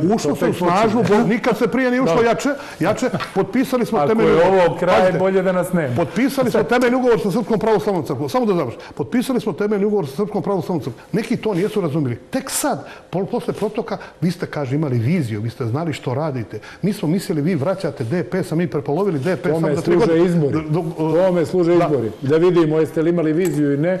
ušlo se u snažu, nikad se prije nije ušlo jače, jače, potpisali smo temeljni ugovor. Ako je ovo kraj, bolje da nas nema. Potpisali smo temeljni ugovor sa Srpskom pravoslavnom crkvom. Samo da završim. Potpisali smo temeljni ugovor sa Srpskom pravoslavnom crkvom. Neki to nijesu razumili. Tek sad, posle protoka, vi ste, kaže, imali viziju, vi ste znali što radite. Mi smo mislili, vi vraćate DPS, a mi prepolovili DPS. Tome služe izbori. Tome služe izbori. Da vidimo, jeste li imali viziju i ne,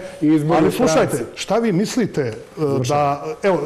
i izbori Ali slušajte, šta vi mislite e, da, evo,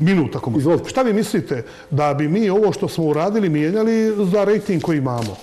minut ako možete. Šta vi mislite da bi mi ovo što smo uradili mijenjali za rejting koji imamo?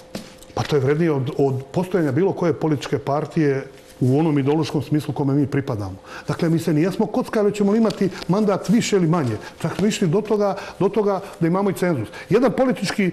Pa to je vrednije od, od postojanja bilo koje političke partije u onom ideološkom smislu kome mi pripadamo. Dakle, mi se nijesmo kockali, ćemo imati mandat više ili manje. Čak smo išli do toga, do toga da imamo i cenzus. Jedan politički, e,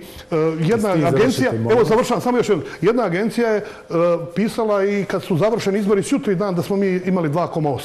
jedna agencija, evo završavam, samo još jedno, jedna agencija je e, pisala i kad su završeni izbori s dan da smo mi imali 2,8.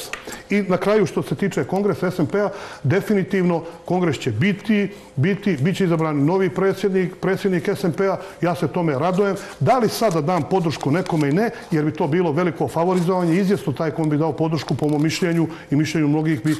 I na kraju što se tiče kongresa SMP-a, definitivno kongres će biti, biti, bit će izabran novi predsjednik, predsjednik SMP-a, ja se tome radojem. Da li sada dam podršku nekome i ne, jer bi to bilo veliko favorizovanje, izvjesno taj kom bi dao podršku po mom mišljenju i mišljenju mnogih bi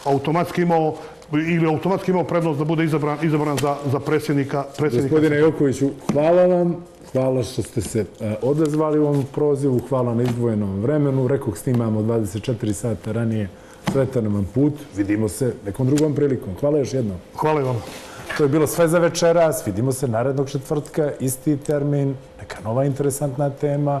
automatski imao ili automatski imao prednost da bude izabran, izabran za, za predsjednika. predsjednika. Gospodine Jokoviću, hvala vam. Hvala što ste se e, odazvali u ovom prozivu. Hvala na izdvojenom vremenu. Rekao snimamo 24 sata ranije. Sretan vam put. Vidimo se nekom drugom prilikom. Hvala još jednom. Hvala vam. To je bilo sve za večeras. Vidimo se narednog četvrtka. Isti termin. Neka nova interesantna tema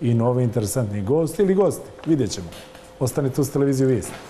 i novi interesantni gost ili gosti. Vidjet ćemo. Ostanite uz televiziju Vijest.